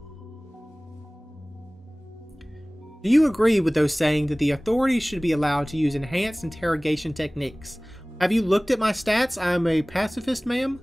Do you agree with those saying that the authorities should be allowed to use enhanced interrogation techniques? Have you looked at my stats? I am a pacifist, ma'am.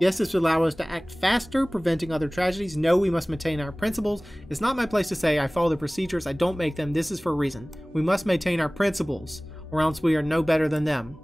Yes, this would allow us to act faster, preventing other tragedies. No, we must maintain our principles. It's not my place to say I follow the procedures, I don't make them. This is for a reason. We must maintain our principles, or else we are no better than them.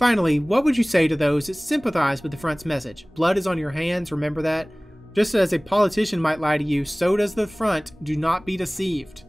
Finally, what would you say to those that sympathize with the front's message? Blood is on your hands, remember that? Just as a politician might lie to you, so does the front. Do not be deceived.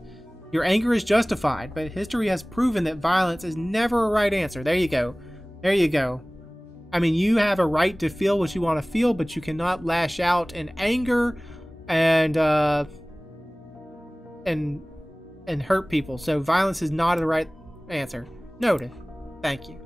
Your anger is justified, but history has proven that violence is never a right answer. There you go. There you go. I mean, you have a right to feel what you want to feel, but you cannot lash out in anger and uh, and and hurt people, so violence is not the right answer. Noted. Thank you.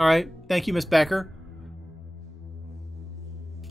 Alright, thank you, Miss Becker.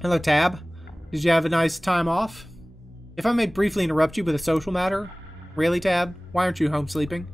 Hello, Tab. Did you have a nice time off? If I may briefly interrupt you with a social matter, really, Tab? Why aren't you home sleeping?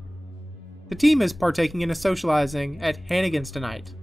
The team is partaking in a socializing at Hannigan's tonight.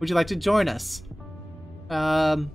Would you like to join us? Um,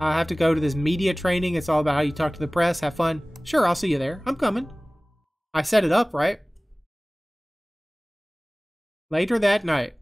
I have to go to this media training. It's all about how you talk to the press. Have fun. Sure, I'll see you there. I'm coming. I set it up, right? Later that night,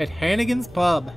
at Hannigan's Pub,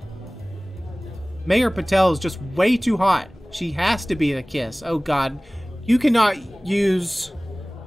Mayor Patel is just way too hot. She has to be the kiss. Oh god. You cannot use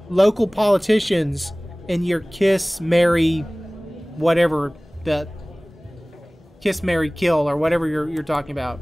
local politicians in your kiss, marry, whatever the kiss, marry, kill, or whatever you're, you're talking about.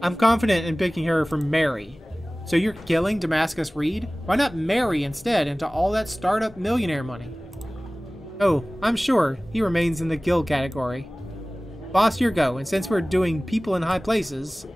I'm confident in picking her for Mary. So you're killing Damascus Reed? Why not marry instead into all that startup millionaire money? Oh, I'm sure he remains in the kill category. Boss, your go, and since we're doing people in high places,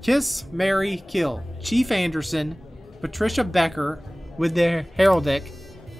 kiss, marry, kill. Chief Anderson, Patricia Becker with their heraldic.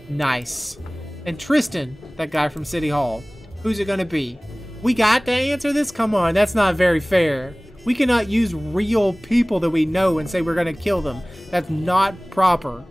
Nice. And Tristan, that guy from City Hall. Who's it gonna be? We got to answer this? Come on, that's not very fair. We cannot use real people that we know and say we're gonna kill them. That's not proper.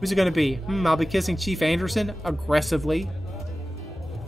Who's it gonna be? Hmm, I'll be kissing Chief Anderson aggressively.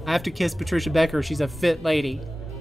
I have to kiss Patricia Becker. She's a fit lady.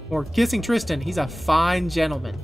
Or kissing Tristan. He's a fine gentleman.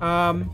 Um.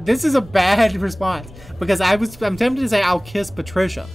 this is a bad response because I was I'm tempted to say I'll kiss Patricia.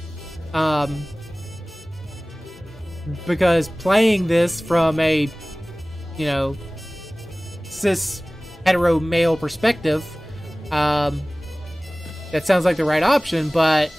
Um, because playing this from a you know cis hetero male perspective um, that sounds like the right option, but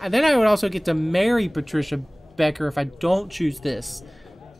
and then I would also get to marry Patricia Becker if I don't choose this.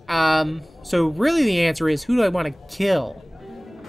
Um, so really the answer is who do I want to kill?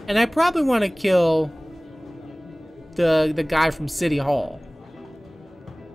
And I probably want to kill the the guy from City Hall.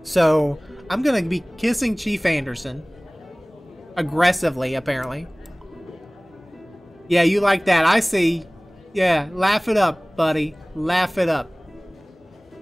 So I'm gonna be kissing Chief Anderson aggressively, apparently. Yeah, you like that. I see. Yeah, laugh it up, buddy. Laugh it up.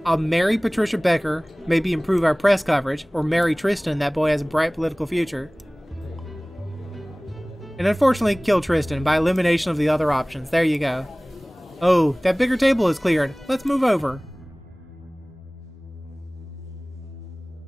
I'll marry Patricia Becker, maybe improve our press coverage, or marry Tristan, that boy has a bright political future. And unfortunately, kill Tristan by elimination of the other options. There you go. Oh, that bigger table is cleared. Let's move over.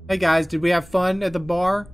Hey guys, did we have fun at the bar?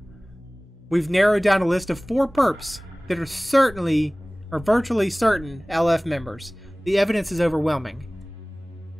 We've narrowed down a list of four perps that are certainly, or virtually certain, LF members. The evidence is overwhelming.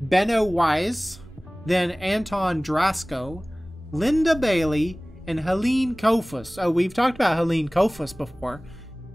Benno Wise, then Anton Drasko, Linda Bailey, and Helene Kofus. Oh, we've talked about Helene Kofus before.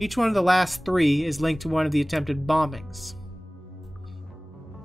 Each one of the last three is linked to one of the attempted bombings.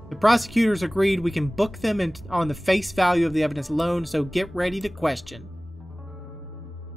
The prosecutors agreed we can book them in, on the face value of the evidence alone, so get ready to question.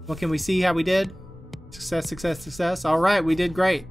Well, can we see how we did? Success, success, success. All right, we did great.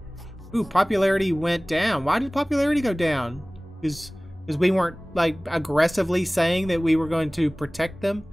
Ooh, popularity went down. Why did popularity go down? Because because we weren't like aggressively saying that we were going to protect them.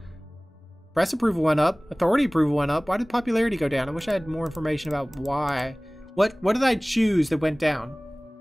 Press approval went up. Authority approval went up. Why did popularity go down? I wish I had more information about why. What what did I choose that went down?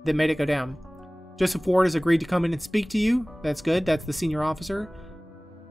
That made it go down? Joseph Ward has agreed to come in and speak to you. That's good. That's the senior officer.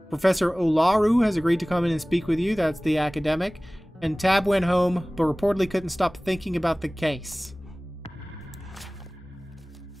Professor Olaru has agreed to come in and speak with you. That's the academic. And Tab went home, but reportedly couldn't stop thinking about the case.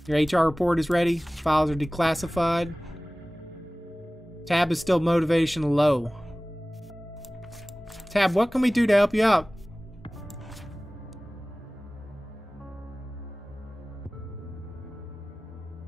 Your HR report is ready. Files are declassified. Tab is still motivation low. Tab, what can we do to help you out?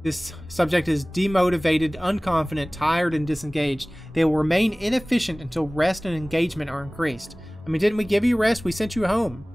This subject is demotivated, unconfident, tired, and disengaged. They will remain inefficient until rest and engagement are increased. I mean, didn't we give you rest? We sent you home.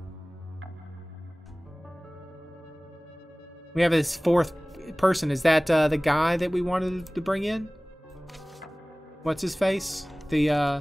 We have this fourth person. Is that uh, the guy that we wanted to bring in? What's his face? The, uh...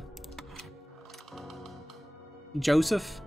Joseph?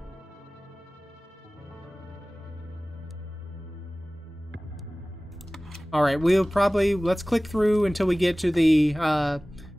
Alright, we'll probably... Let's click through until we get to the uh,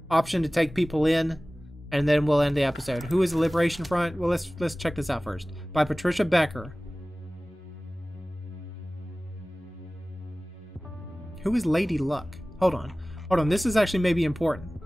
option to take people in. And then we'll end the episode. Who is the Liberation Front? Well, let's let's check this out first. By Patricia Becker. Who is Lady Luck? Hold on. Hold on. This is actually maybe important.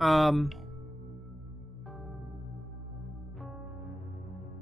Um,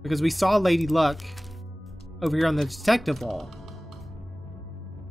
because we saw Lady Luck over here on the detective wall.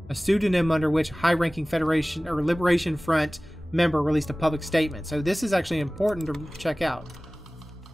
A pseudonym under which high-ranking Federation or Liberation Front member released a public statement. So this is actually important to check out.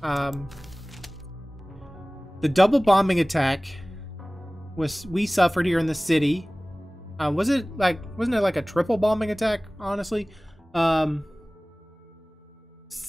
Um, the double bombing attack was we suffered here in the city. Uh, was it like wasn't it like a triple bombing attack? Honestly, um,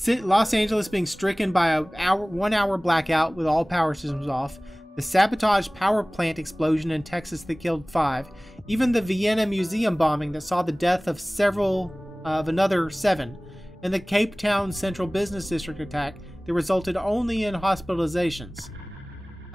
Los Angeles being stricken by a hour, one hour blackout with all power systems off, the sabotage power plant explosion in Texas that killed five, even the Vienna Museum bombing that saw the death of several of another seven, and the Cape Town Central Business District attack that resulted only in hospitalizations.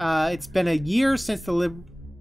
Uh, it's been a year since the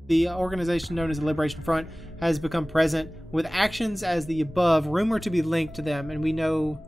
the organization known as the Liberation Front has become present, with actions as the above rumored to be linked to them, and we know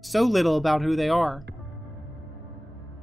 so little about who they are.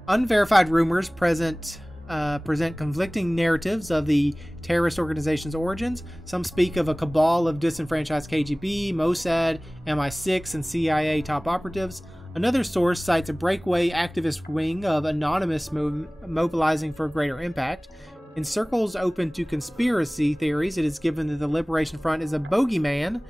Unverified rumors present uh, present conflicting narratives of the terrorist organization's origins. Some speak of a cabal of disenfranchised KGB, Mossad, MI6, and CIA top operatives. Another source cites a breakaway activist wing of Anonymous mo mobilizing for greater impact. In circles open to conspiracy theories, it is given that the Liberation Front is a bogeyman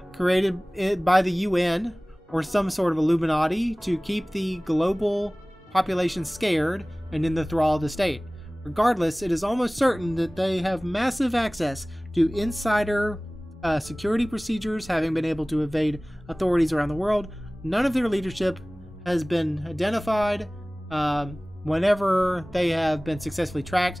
created eh, by the UN or some sort of Illuminati to keep the global population scared and in the thrall of the state. Regardless, it is almost certain that they have massive access to insider uh, security procedures, having been able to evade authorities around the world. None of their leadership has been identified. Um, whenever they have been successfully tracked,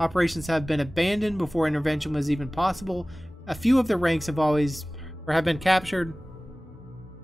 operations have been abandoned before intervention was even possible. A few of the ranks have always or have been captured,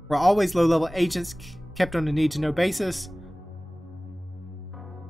were always low-level agents kept on a need-to-know basis.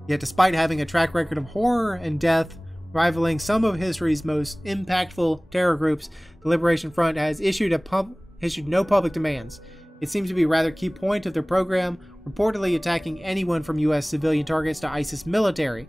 Yet despite having a track record of horror and death, rivaling some of history's most impactful terror groups, the Liberation Front has issued, a pub issued no public demands. It seems to be a rather key point of their program, reportedly attacking anyone from U.S. civilian targets to ISIS military,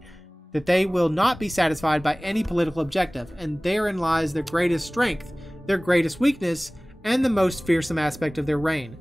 that they will not be satisfied by any political objective, and therein lies their greatest strength, their greatest weakness, and the most fearsome aspect of their reign.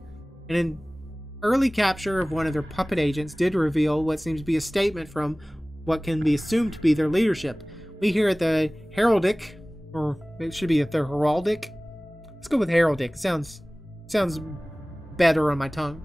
And an early capture of one of their puppet agents did reveal what seems to be a statement from what can be assumed to be their leadership. We hear at the heraldic, or it should be at the heraldic. Let's go with heraldic. Sounds sounds better on my tongue.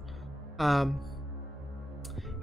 Um,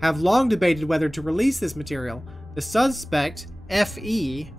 have long debated whether to release this material. The suspect, FE,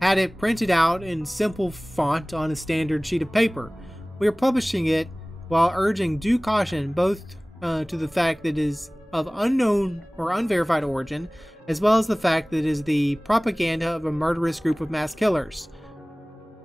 had it printed out in simple font on a standard sheet of paper. We are publishing it while urging due caution both uh, to the fact that it is of unknown or unverified origin, as well as the fact that it is the propaganda of a murderous group of mass killers.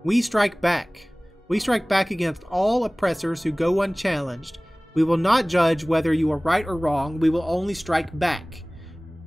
We strike back. We strike back against all oppressors who go unchallenged. We will not judge whether you are right or wrong, we will only strike back.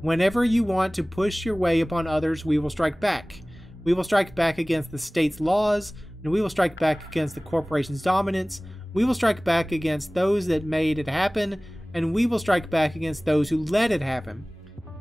Whenever you want to push your way upon others, we will strike back. We will strike back against the state's laws, and we will strike back against the corporation's dominance. We will strike back against those that made it happen, and we will strike back against those who let it happen.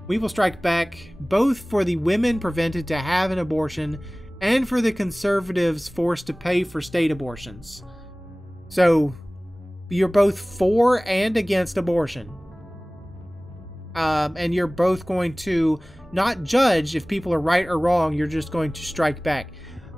We will strike back both for the women prevented to have an abortion and for the conservatives forced to pay for state abortions. So, you're both for and against abortion. Um, and you're both going to not judge if people are right or wrong, you're just going to strike back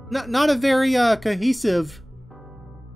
not not a very uh, cohesive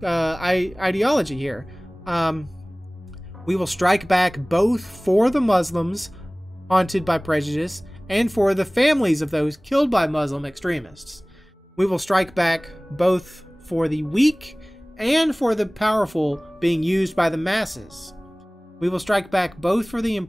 uh, I- ideology here. Um, we will strike back both for the Muslims haunted by prejudice and for the families of those killed by Muslim extremists. We will strike back both for the weak and for the powerful being used by the masses. We will strike back both for the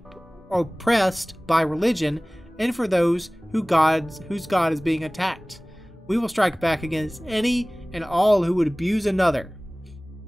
oppressed by religion and for those who God's, whose God is being attacked we will strike back against any and all who would abuse another.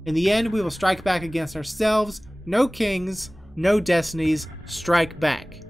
In the end, we will strike back against ourselves. No kings, no destinies, strike back.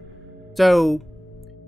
So,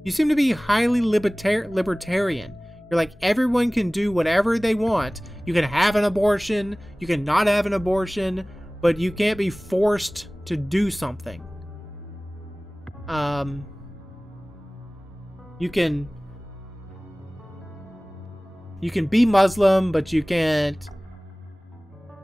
you seem to be highly libertar libertarian. You're like, everyone can do whatever they want. You can have an abortion, you can not have an abortion, but you can't be forced to do something. Um, you can you can be Muslim, but you can't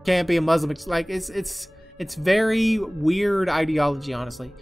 can't be a Muslim. It's like it's it's it's very weird ideology, honestly.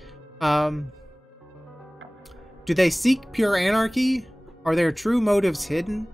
Um, do they seek pure anarchy? Are their true motives hidden?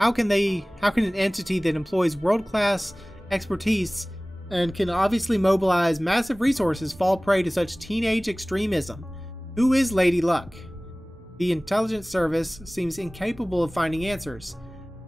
How can they? How can an entity that employs world-class expertise and can obviously mobilize massive resources fall prey to such teenage extremism? Who is Lady Luck? The intelligence service seems incapable of finding answers.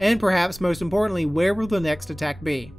And perhaps most importantly, where will the next attack be?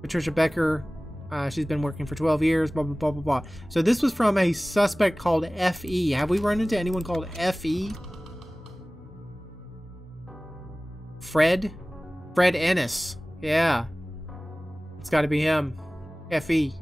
Patricia Becker, uh, she's been working for 12 years, blah, blah, blah, blah, blah. So this was from a suspect called FE. Have we run into anyone called FE? Fred? Fred Ennis. Yeah. It's got to be him. FE.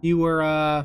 You were, uh...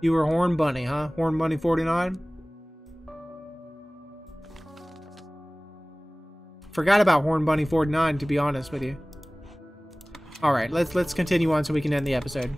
You were Horn Bunny, huh? Horn Bunny 49? Forgot about Horn Bunny 49, to be honest with you. Alright, let's let's continue on so we can end the episode.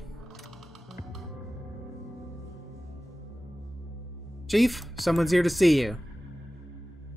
Chief, someone's here to see you.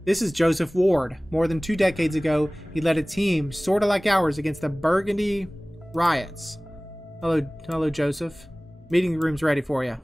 This is Joseph Ward. More than two decades ago, he led a team, sort of like ours, against the Burgundy riots. Hello, hello, Joseph. Meeting room's ready for you.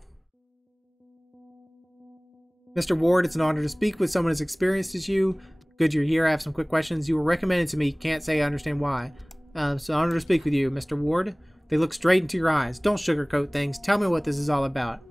Mr. Ward, it's an honor to speak with someone as experienced as you. Good you're here. I have some quick questions. You were recommended to me. Can't say I understand why. Uh, so honor to speak with you, Mr. Ward. They look straight into your eyes. Don't sugarcoat things. Tell me what this is all about.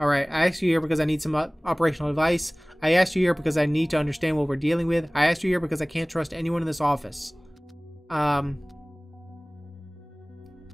Alright, I asked you here because I need some operational advice. I asked you here because I need to understand what we're dealing with. I asked you here because I can't trust anyone in this office. Um,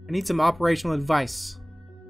I need some operational advice.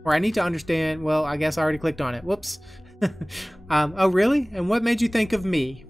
Or I need to understand, well, I guess I already clicked on it. Whoops. um, oh, really? And what made you think of me?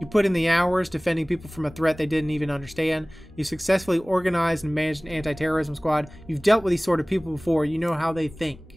You put in the hours defending people from a threat they didn't even understand. You successfully organized and managed an anti-terrorism squad. You've dealt with these sort of people before. You know how they think.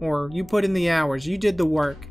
Or you put in the hours. You did the work.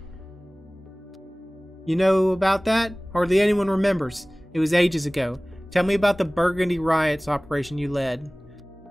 You know about that? Hardly anyone remembers. It was ages ago. Tell me about the Burgundy riots operation you led.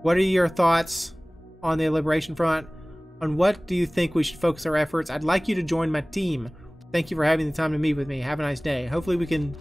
What are your thoughts on the Liberation Front? On what do you think we should focus our efforts? I'd like you to join my team. Thank you for having the time to meet with me. Have a nice day. Hopefully we can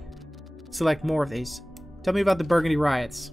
select more of these. Tell me about the Burgundy riots.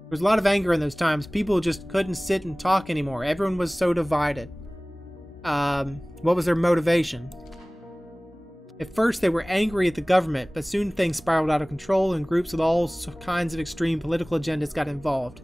There was a lot of anger in those times. People just couldn't sit and talk anymore. Everyone was so divided. Um, what was their motivation? At first, they were angry at the government, but soon things spiraled out of control and groups with all kinds of extreme political agendas got involved.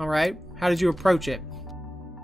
Alright, how did you approach it?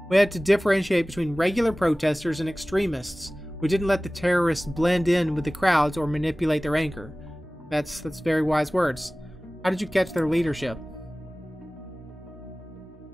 We had to differentiate between regular protesters and extremists. We didn't let the terrorists blend in with the crowds or manipulate their anger. That's that's very wise words. How did you catch their leadership?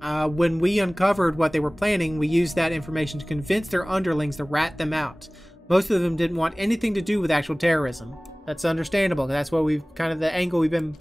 Uh, when we uncovered what they were planning, we used that information to convince their underlings to rat them out. Most of them didn't want anything to do with actual terrorism. That's understandable. That's what we've kind of the angle we've been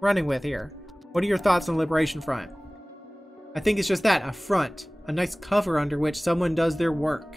running with here. What are your thoughts on Liberation Front? I think it's just that, a front a nice cover under which someone does their work.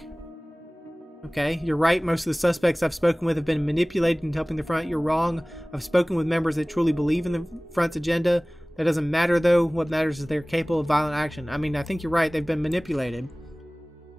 Okay, you're right. Most of the suspects I've spoken with have been manipulated into helping the front. You're wrong. I've spoken with members that truly believe in the front's agenda. That doesn't matter, though. What matters is they're capable of violent action. I mean, I think you're right. They've been manipulated.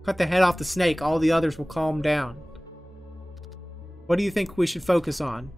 Cut the head off the snake. All the others will calm down. What do you think we should focus on?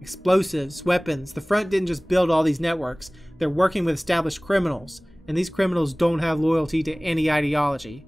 Explosives, weapons. The front didn't just build all these networks. They're working with established criminals and these criminals don't have loyalty to any ideology.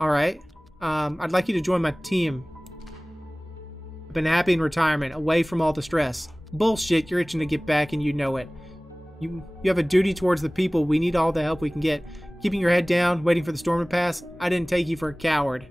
Alright, um, I'd like you to join my team. I've been happy in retirement, away from all the stress. Bullshit, you're itching to get back and you know it. You, you have a duty towards the people. We need all the help we can get. Keeping your head down, waiting for the storm to pass, I didn't take you for a coward.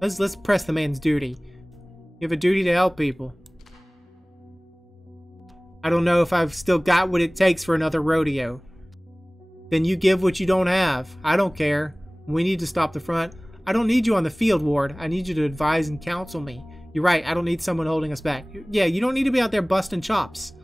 Let's, let's press the man's duty. You have a duty to help people. I don't know if I've still got what it takes for another rodeo. Then you give what you don't have. I don't care. We need to stop the front. I don't need you on the field, Ward. I need you to advise and counsel me. You're right. I don't need someone holding us back. Yeah, you don't need to be out there busting chops.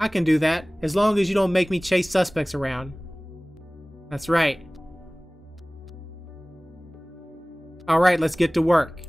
I can do that, as long as you don't make me chase suspects around. That's right. Alright, let's get to work.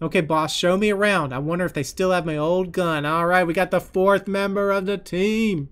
Okay, boss, show me around. I wonder if they still have my old gun. All right, we got the fourth member of the team.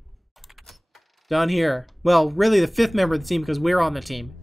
Done here. Well, really the fifth member of the team because we're on the team.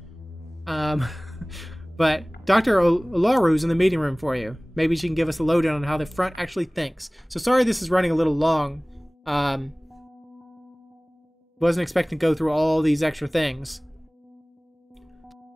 Um, But Dr. Olaru's in the meeting room for you. Maybe she can give us a lowdown on how the front actually thinks. So sorry this is running a little long. Um, wasn't expecting to go through all these extra things.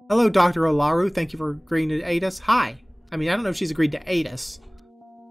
Hello, Dr. Olaru. Thank you for agreeing to aid us. Hi. I mean, I don't know if she's agreed to aid us.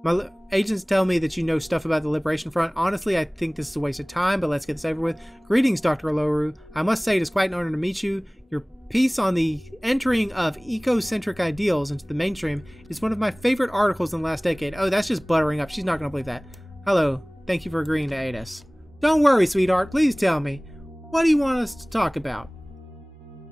My agents tell me that you know stuff about the Liberation Front. Honestly, I think this is a waste of time, but let's get this over with. Greetings, Dr. Olaru. I must say it is quite an honor to meet you. Your piece on the entering of ecocentric ideals into the mainstream is one of my favorite articles in the last decade. Oh, that's just buttering up. She's not going to believe that. Hello. Thank you for agreeing to aid us. Don't worry, sweetheart. Please tell me. What do you want us to talk about?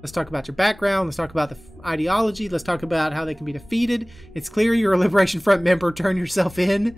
Let's talk about your background. Let's talk about the ideology. Let's talk about how they can be defeated. It's clear you're a Liberation Front member. Turn yourself in.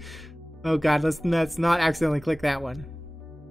Oh god, let's, let's not accidentally click that one.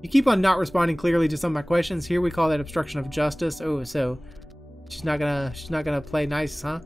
You keep on not responding clearly to some of my questions. Here we call that obstruction of justice. Oh, so she's not gonna she's not gonna play nice, huh?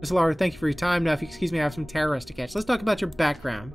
Miss Olaru, thank you for your time. Now, if you excuse me, I have some terrorists to catch. Let's talk about your background.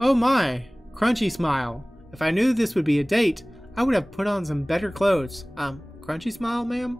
Oh my, crunchy smile. If I knew this would be a date, I would have put on some better clothes. Um, Crunchy smile, ma'am?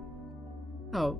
Oh,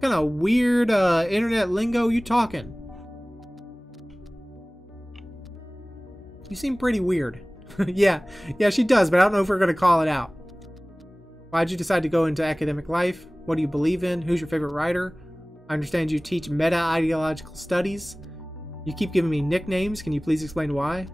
kind of weird uh, internet lingo you talking? You seem pretty weird. yeah, yeah, she does, but I don't know if we're going to call it out. Why'd you decide to go into academic life? What do you believe in? Who's your favorite writer? I understand you teach meta-ideological studies. You keep giving me nicknames. Can you please explain why?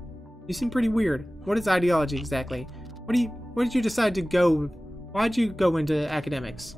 You seem pretty weird. What is ideology exactly? What do you? What did you decide to go Why'd you go into academics?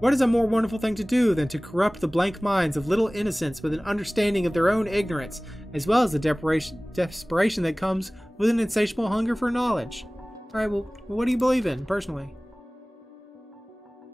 What is a more wonderful thing to do than to corrupt the blank minds of little innocents with an understanding of their own ignorance, as well as the desperation that comes with an insatiable hunger for knowledge? Alright, well, what do you believe in, personally?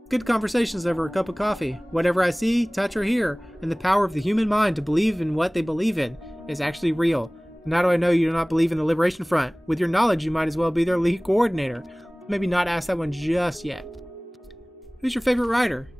Good conversations over a cup of coffee. Whatever I see, touch, or hear, and the power of the human mind to believe in what they believe in is actually real. And how do I know you do not believe in the Liberation Front? With your knowledge, you might as well be their lead coordinator. Maybe not ask that one just yet. Who's your favorite writer?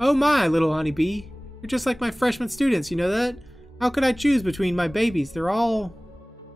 Oh my, little honeybee. You're just like my freshman students, you know that? How could I choose between my babies? They're all...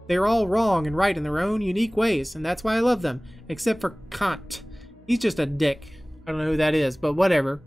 They're all wrong and right in their own unique ways, and that's why I love them. Except for Kant. He's just a dick. I don't know who that is, but whatever.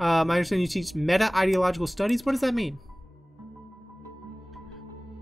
Um, I understand you teach meta-ideological studies. What does that mean?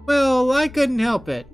Well, I couldn't help it.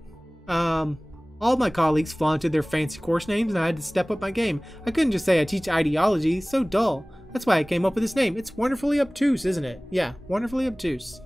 Um, all my colleagues flaunted their fancy course names and I had to step up my game. I couldn't just say I teach ideology, so dull. That's why I came up with this name. It's wonderfully obtuse, isn't it? Yeah, wonderfully obtuse.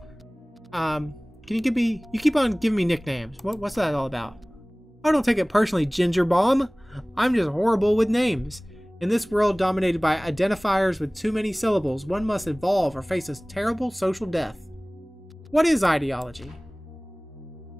Um, can you give me, you keep on giving me nicknames. What, what's that all about? I don't take it personally, Ginger Bomb. I'm just horrible with names. In this world dominated by identifiers with too many syllables, one must evolve or face a terrible social death. What is ideology?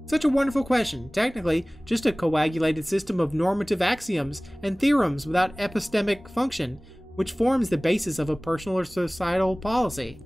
Such a wonderful question. Technically, just a coagulated system of normative axioms and theorems without epistemic function, which forms the basis of a personal or societal policy.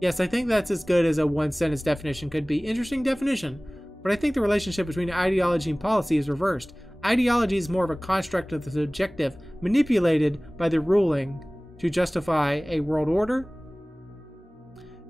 Yes, I think that's as good as a one sentence definition could be. Interesting definition. But I think the relationship between ideology and policy is reversed. Ideology is more of a construct of the subjective, manipulated by the ruling to justify a world order,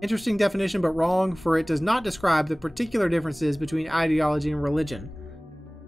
Interesting definition, but wrong, for it does not describe the particular differences between ideology and religion.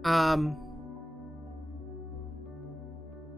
Um,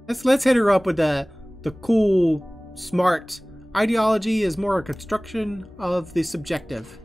let's let's hit her up with the the cool, smart ideology is more a construction of the subjective.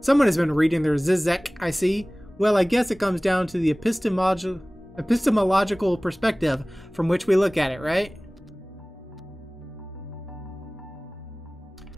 Someone has been reading their Zizek, I see. Well, I guess it comes down to the epistemological epistemological perspective from which we look at it, right?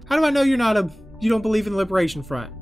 How do I know you're not a you don't believe in the Liberation Front?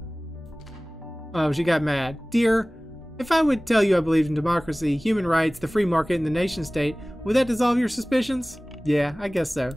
Oh, she got mad. Dear, if I would tell you I believed in democracy, human rights, the free market, and the nation state, would that dissolve your suspicions? Yeah, I guess so.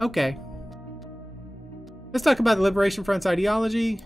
Okay. Let's talk about the Liberation Front's ideology.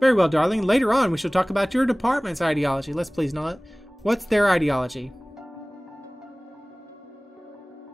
Very well, darling. Later on, we shall talk about your department's ideology. Let's please not. What's their ideology?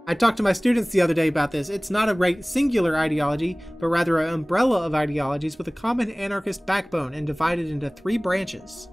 I talked to my students the other day about this. It's not a right singular ideology, but rather an umbrella of ideologies with a common anarchist backbone and divided into three branches.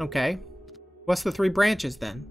Okay. What's the three branches then?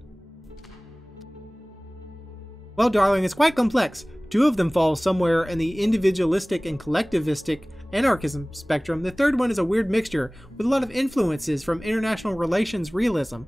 Well, darling, it's quite complex. Two of them fall somewhere in the individualistic and collectivistic anarchism spectrum. The third one is a weird mixture with a lot of influences from international relations realism,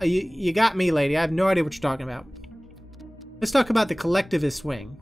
Uh, you, you got me, lady. I have no idea what you're talking about. Let's talk about the collectivist wing.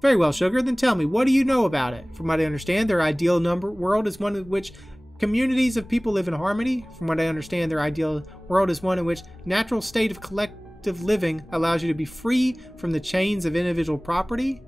Very well, Sugar. Then tell me, what do you know about it? From what I understand, their ideal number world is one in which communities of people live in harmony. From what I understand, their ideal world is one in which natural state of collective living allows you to be free from the chains of individual property.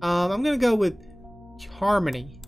Um, I'm going to go with harmony.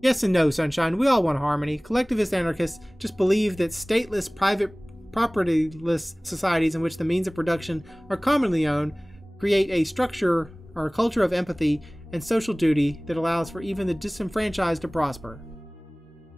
Yes and no, Sunshine. We all want harmony. Collectivist anarchists just believe that stateless, private, propertyless societies in which the means of production are commonly owned create a structure or a culture of empathy and social duty that allows for even the disenfranchised to prosper.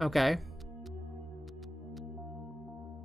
Okay.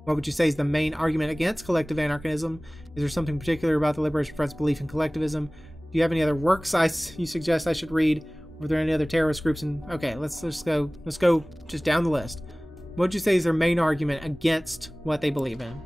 What would you say is the main argument against collective anarchism? Is there something particular about the Liberation Front's belief in collectivism? Do you have any other works I, you suggest I should read? Were there any other terrorist groups? And okay, let's let's go let's go just down the list. What would you say is their main argument against what they believe in?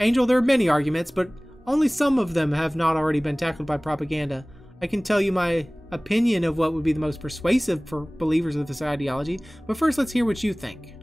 Angel, there are many arguments, but only some of them have not already been tackled by propaganda. I can tell you my opinion of what would be the most persuasive for believers of this ideology, but first let's hear what you think.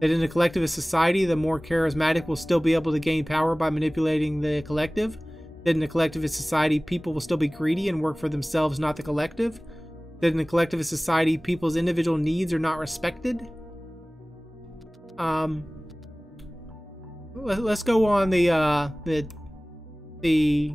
That in a collectivist society, the more charismatic will still be able to gain power by manipulating the collective? That in a collectivist society, people will still be greedy and work for themselves, not the collective? That in a collectivist society, people's individual needs are not respected? Um, let, us go on the uh, the the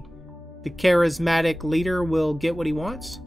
the charismatic leader will get what he wants?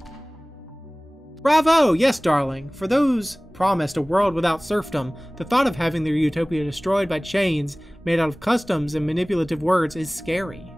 Bravo! Yes, darling. For those promised a world without serfdom, the thought of having their utopia destroyed by chains made out of customs and manipulative words is scary.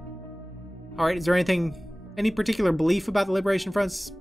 Alright, is there anything, any particular belief about the Liberation Fronts?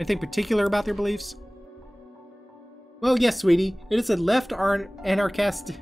Anything particular about their beliefs? Well, yes, sweetie. It is a left anarchist,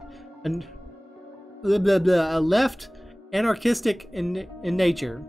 and blah, blah, blah, a left anarchistic in, in nature.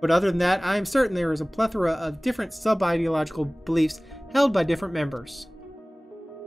But other than that, I am certain there is a plethora of different sub-ideological beliefs held by different members.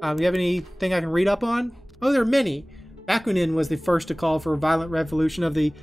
Um, do you have anything I can read up on? Oh, there are many. Bakunin was the first to call for a violent revolution of the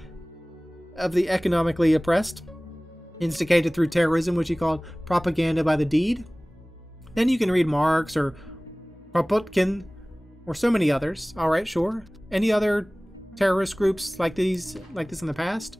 of the economically oppressed, instigated through terrorism, which he called propaganda by the deed. Then you can read Marx or Kropotkin or so many others. All right, sure. Any other terrorist groups like these like this in the past?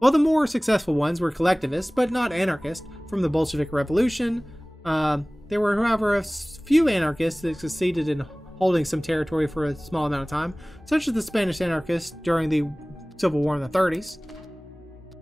Well, the more successful ones were collectivists, but not anarchist, from the Bolshevik Revolution. Uh, there were, however, a few anarchists that succeeded in holding some territory for a small amount of time, such as the Spanish anarchists during the Civil War in the 30s.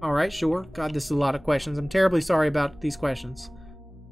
Alright, sure. God, this is a lot of questions. I'm terribly sorry about these questions.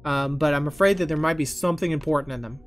Um, but I'm afraid that there might be something important in them.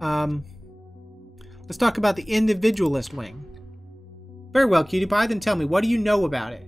Um, Let's talk about the individualist wing. Very well, Cutie Pie, then tell me, what do you know about it?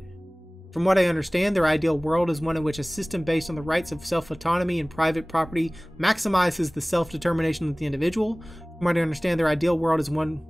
From what I understand, their ideal world is one in which a system based on the rights of self-autonomy and private property maximizes the self-determination of the individual. From what I understand, their ideal world is one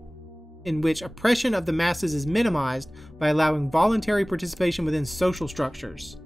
in which oppression of the masses is minimized by allowing voluntary participation within social structures.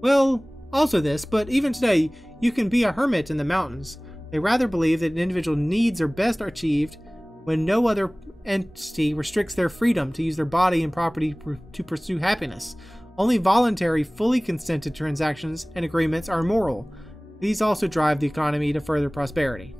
Well, also this, but even today, you can be a hermit in the mountains. They rather believe that an individual needs are best achieved when no other entity restricts their freedom to use their body and property to pursue happiness. Only voluntary, fully consented transactions and agreements are moral. These also drive the economy to further prosperity.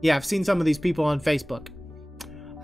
Yeah, I've seen some of these people on Facebook.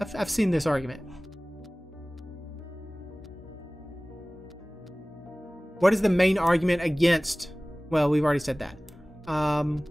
I've, I've seen this argument. What is the main argument against? Well, we've already said that. Um,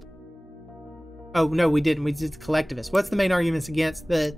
Oh, no, we didn't. We did collectivist. What's the main arguments against the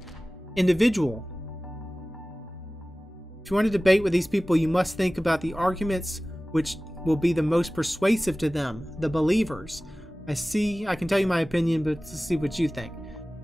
individual? If you want to debate with these people, you must think about the arguments which will be the most persuasive to them, the believers. I see, I can tell you my opinion, but see what you think.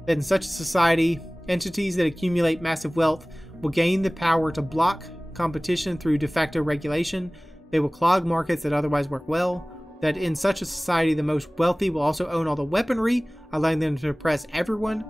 That in such a society, entities that accumulate massive wealth will gain the power to block competition through de facto regulation. They will clog markets that otherwise work well that in such a society the most wealthy will also own all the weaponry, allowing them to oppress everyone.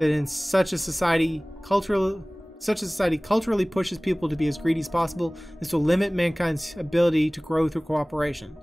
That in such a society, cultural such a society culturally pushes people to be as greedy as possible. This will limit mankind's ability to grow through cooperation.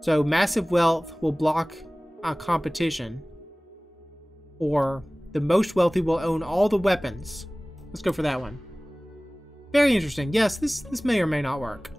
So massive wealth will block a competition, or the most wealthy will own all the weapons. Let's go for that one. Very interesting. Yes, this this may or may not work.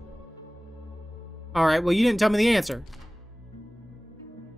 Alright, well you didn't tell me the answer.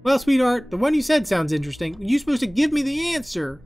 Well, sweetheart, the one you said sounds interesting. You're supposed to give me the answer.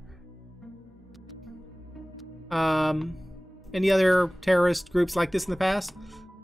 Um, any other terrorist groups like this in the past?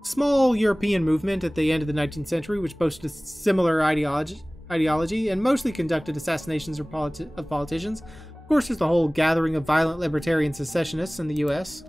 Small European movement at the end of the 19th century, which boasted a similar ideology, ideology and mostly conducted assassinations of, politi- of politicians. Of course, there's the whole gathering of violent libertarian secessionists in the U.S.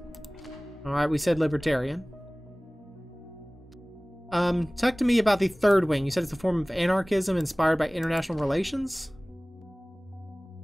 All right, we said libertarian. Um, talk to me about the third wing. You said it's a form of anarchism inspired by international relations?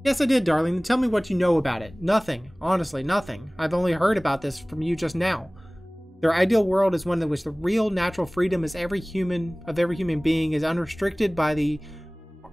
Yes, I did, darling. tell me what you know about it. Nothing. Honestly, nothing. I've only heard about this from you just now. Their ideal world is one in which the real natural freedom is every human of every human being is unrestricted by the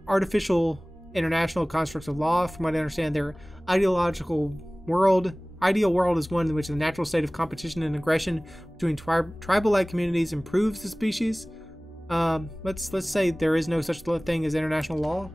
artificial international constructs of law. From what I understand, their ideological world ideal world is one in which the natural state of competition and aggression between tri- tribal-like communities improves the species. Um, let's let's say there is no such thing as international law.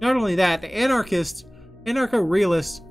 Not only that, the anarchists, anarcho-realists,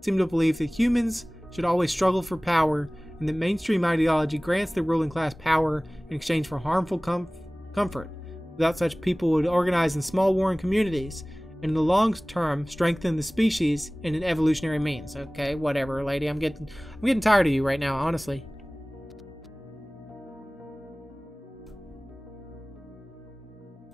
seem to believe that humans should always struggle for power, and that mainstream ideology grants the ruling class power in exchange for harmful com- comfort. Without such, people would organize in small warring communities, and in the long term strengthen the species in an evolutionary means. Okay, whatever, lady. I'm getting I'm getting tired of you right now, honestly.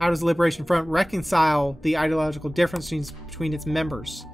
How does the Liberation Front reconcile the ideological differences between its members?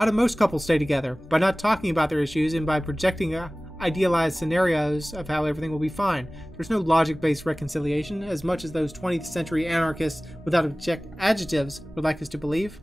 How do most couples stay together? By not talking about their issues and by projecting a idealized scenarios of how everything will be fine. There's no logic based reconciliation, as much as those 20th century anarchists without object- adjectives would like us to believe.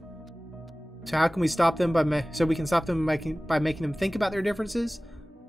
So, how can we stop them by ma- so we can stop them by, by making them think about their differences?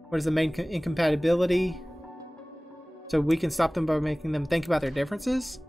What is the main co- incompatibility? So, we can stop them by making them think about their differences?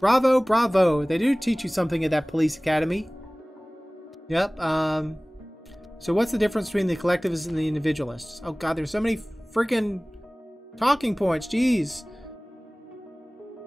Bravo, bravo. They do teach you something at that police academy. Yep, um, so what's the difference between the collectivists and the individualists? Oh god, there's so many freaking talking points. Jeez.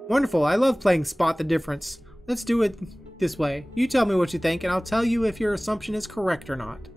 Wonderful. I love playing spot the difference. Let's do it this way. You tell me what you think, and I'll tell you if your assumption is correct or not.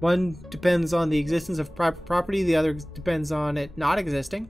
One depends on the existence of private property, the other depends on it not existing.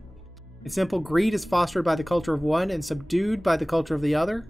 In simple, greed is fostered by the culture of one and subdued by the culture of the other.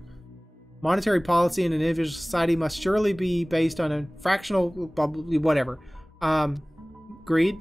Monetary policy in an individual society must surely be based on a fractional, probably whatever. Um, greed.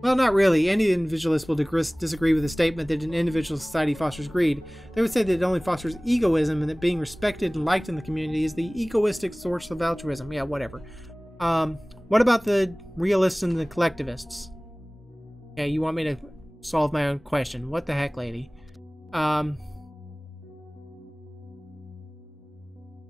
Well, not really. Any individualist will disagree with the statement that an individual society fosters greed. They would say that it only fosters egoism and that being respected and liked in the community is the egoistic source of altruism. Yeah, whatever. Um, what about the realists and the collectivists? Yeah, you want me to solve my own question. What the heck, lady? Um,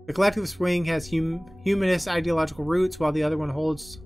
The collectivist wing has hum humanist ideological roots, while the other one holds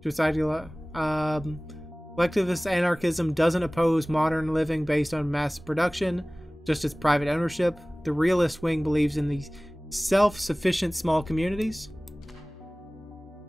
to its um, collectivist anarchism doesn't oppose modern living based on mass production, just as private ownership. The realist wing believes in the self-sufficient small communities.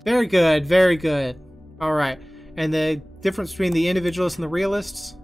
Very good, very good. All right, and the difference between the individualists and the realists.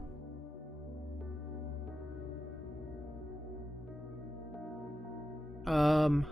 Um.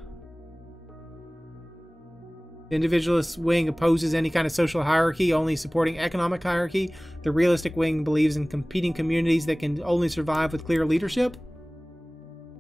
The individualist wing opposes any kind of social hierarchy, only supporting economic hierarchy. The realistic wing believes in competing communities that can only survive with clear leadership.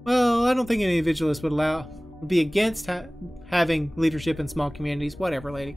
Well, I don't think an individualist would allow would be against ha having leadership in small communities. Whatever, lady.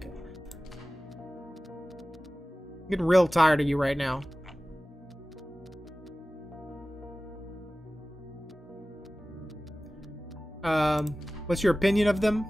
I'm getting real tired of you right now. Um, what's your opinion of them?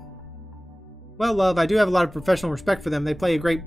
Well, love, I do have a lot of professional respect for them. They play a great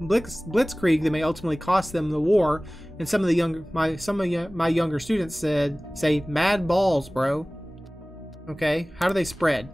blitz, blitzkrieg that may ultimately cost them the war. And some of the younger my some of my younger students said say mad balls, bro. Okay, how do they spread?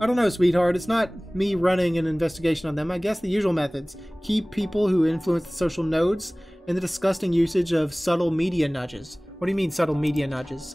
I don't know, sweetheart. It's not me running an investigation on them. I guess the usual methods. Keep people who influence the social nodes and the disgusting usage of subtle media nudges. What do you mean subtle media nudges?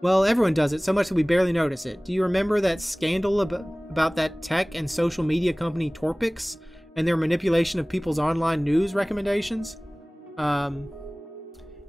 Well, everyone does it, so much that we barely notice it. Do you remember that scandal ab about that tech and social media company Torpix and their manipulation of people's online news recommendations? Um,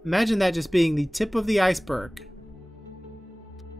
imagine that just being the tip of the iceberg.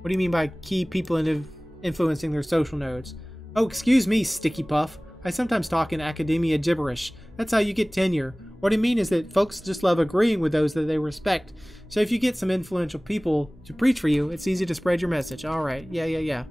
What do you mean by key people in influencing their social nodes? Oh, excuse me, Sticky Puff. I sometimes talk in academia gibberish. That's how you get tenure. What I mean is that folks just love agreeing with those that they respect. So if you get some influential people to preach for you, it's easy to spread your message. All right. Yeah, yeah, yeah.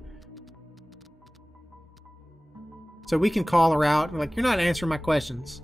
So we can call her out and like, you're not answering my questions.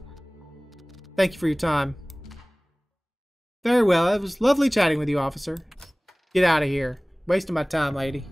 Thank you for your time. Very well. It was lovely chatting with you, officer. Get out of here. Wasting my time, lady.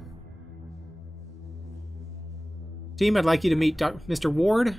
Team, I'd like you to meet Dr. Mr. Ward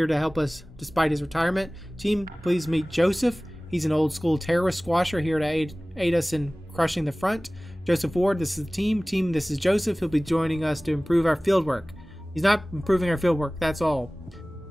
here to help us despite his retirement. Team, please meet Joseph. He's an old school terrorist squasher here to aid, aid us in crushing the front. Joseph Ward, this is the team. Team, this is Joseph. He'll be joining us to improve our field work. He's not improving our field work, that's all.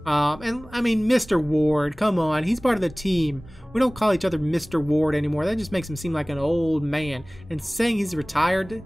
Um, and I mean, Mr. Ward, come on, he's part of the team. We don't call each other Mr. Ward anymore. That just makes him seem like an old man. And saying he's retired,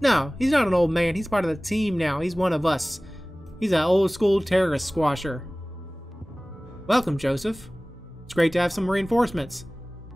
no, he's not an old man. He's part of the team now. He's one of us. He's an old school terrorist squasher. Welcome, Joseph. It's great to have some reinforcements.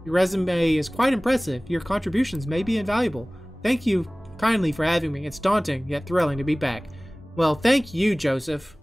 Your resume is quite impressive. Your contributions may be invaluable. Thank you kindly for having me. It's daunting, yet thrilling to be back. Well, thank you, Joseph.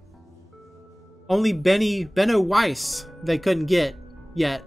Only Benny Benno Weiss they couldn't get yet.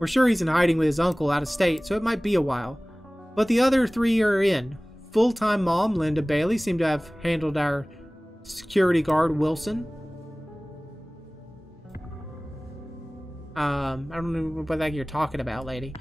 We're sure he's in hiding with his uncle out of state, so it might be a while. But the other three are in. Full-time mom Linda Bailey seemed to have handled our security guard Wilson. Um, I don't know what that you're talking about, lady.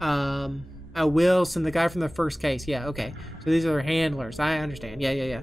Um, oh, Wilson, the guy from the first case. Yeah, okay. So these are handlers. I understand. Yeah, yeah, yeah.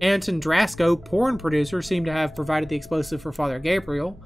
Anton Drasko, porn producer, seemed to have provided the explosive for Father Gabriel,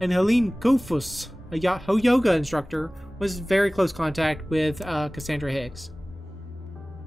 and Helene Kufus, a yoga instructor, was very close contact with uh, Cassandra Hicks.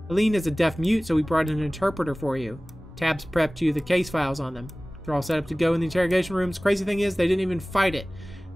Helene is a deaf mute, so we brought an interpreter for you. Tabs prepped you the case files on them. They're all set up to go in the interrogation rooms. Crazy thing is, they didn't even fight it.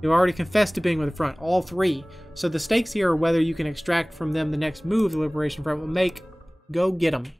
They've already confessed to being with the front, all three. So the stakes here are whether you can extract from them the next move the Liberation Front will make. Go get them.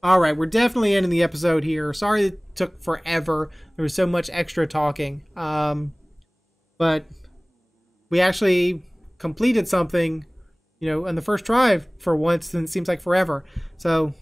All right, we're definitely ending the episode here. Sorry it took forever. There was so much extra talking. Um, but we actually completed something, you know, in the first try for once, and it seems like forever. So,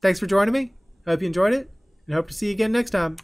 thanks for joining me. Hope you enjoyed it, and hope to see you again next time.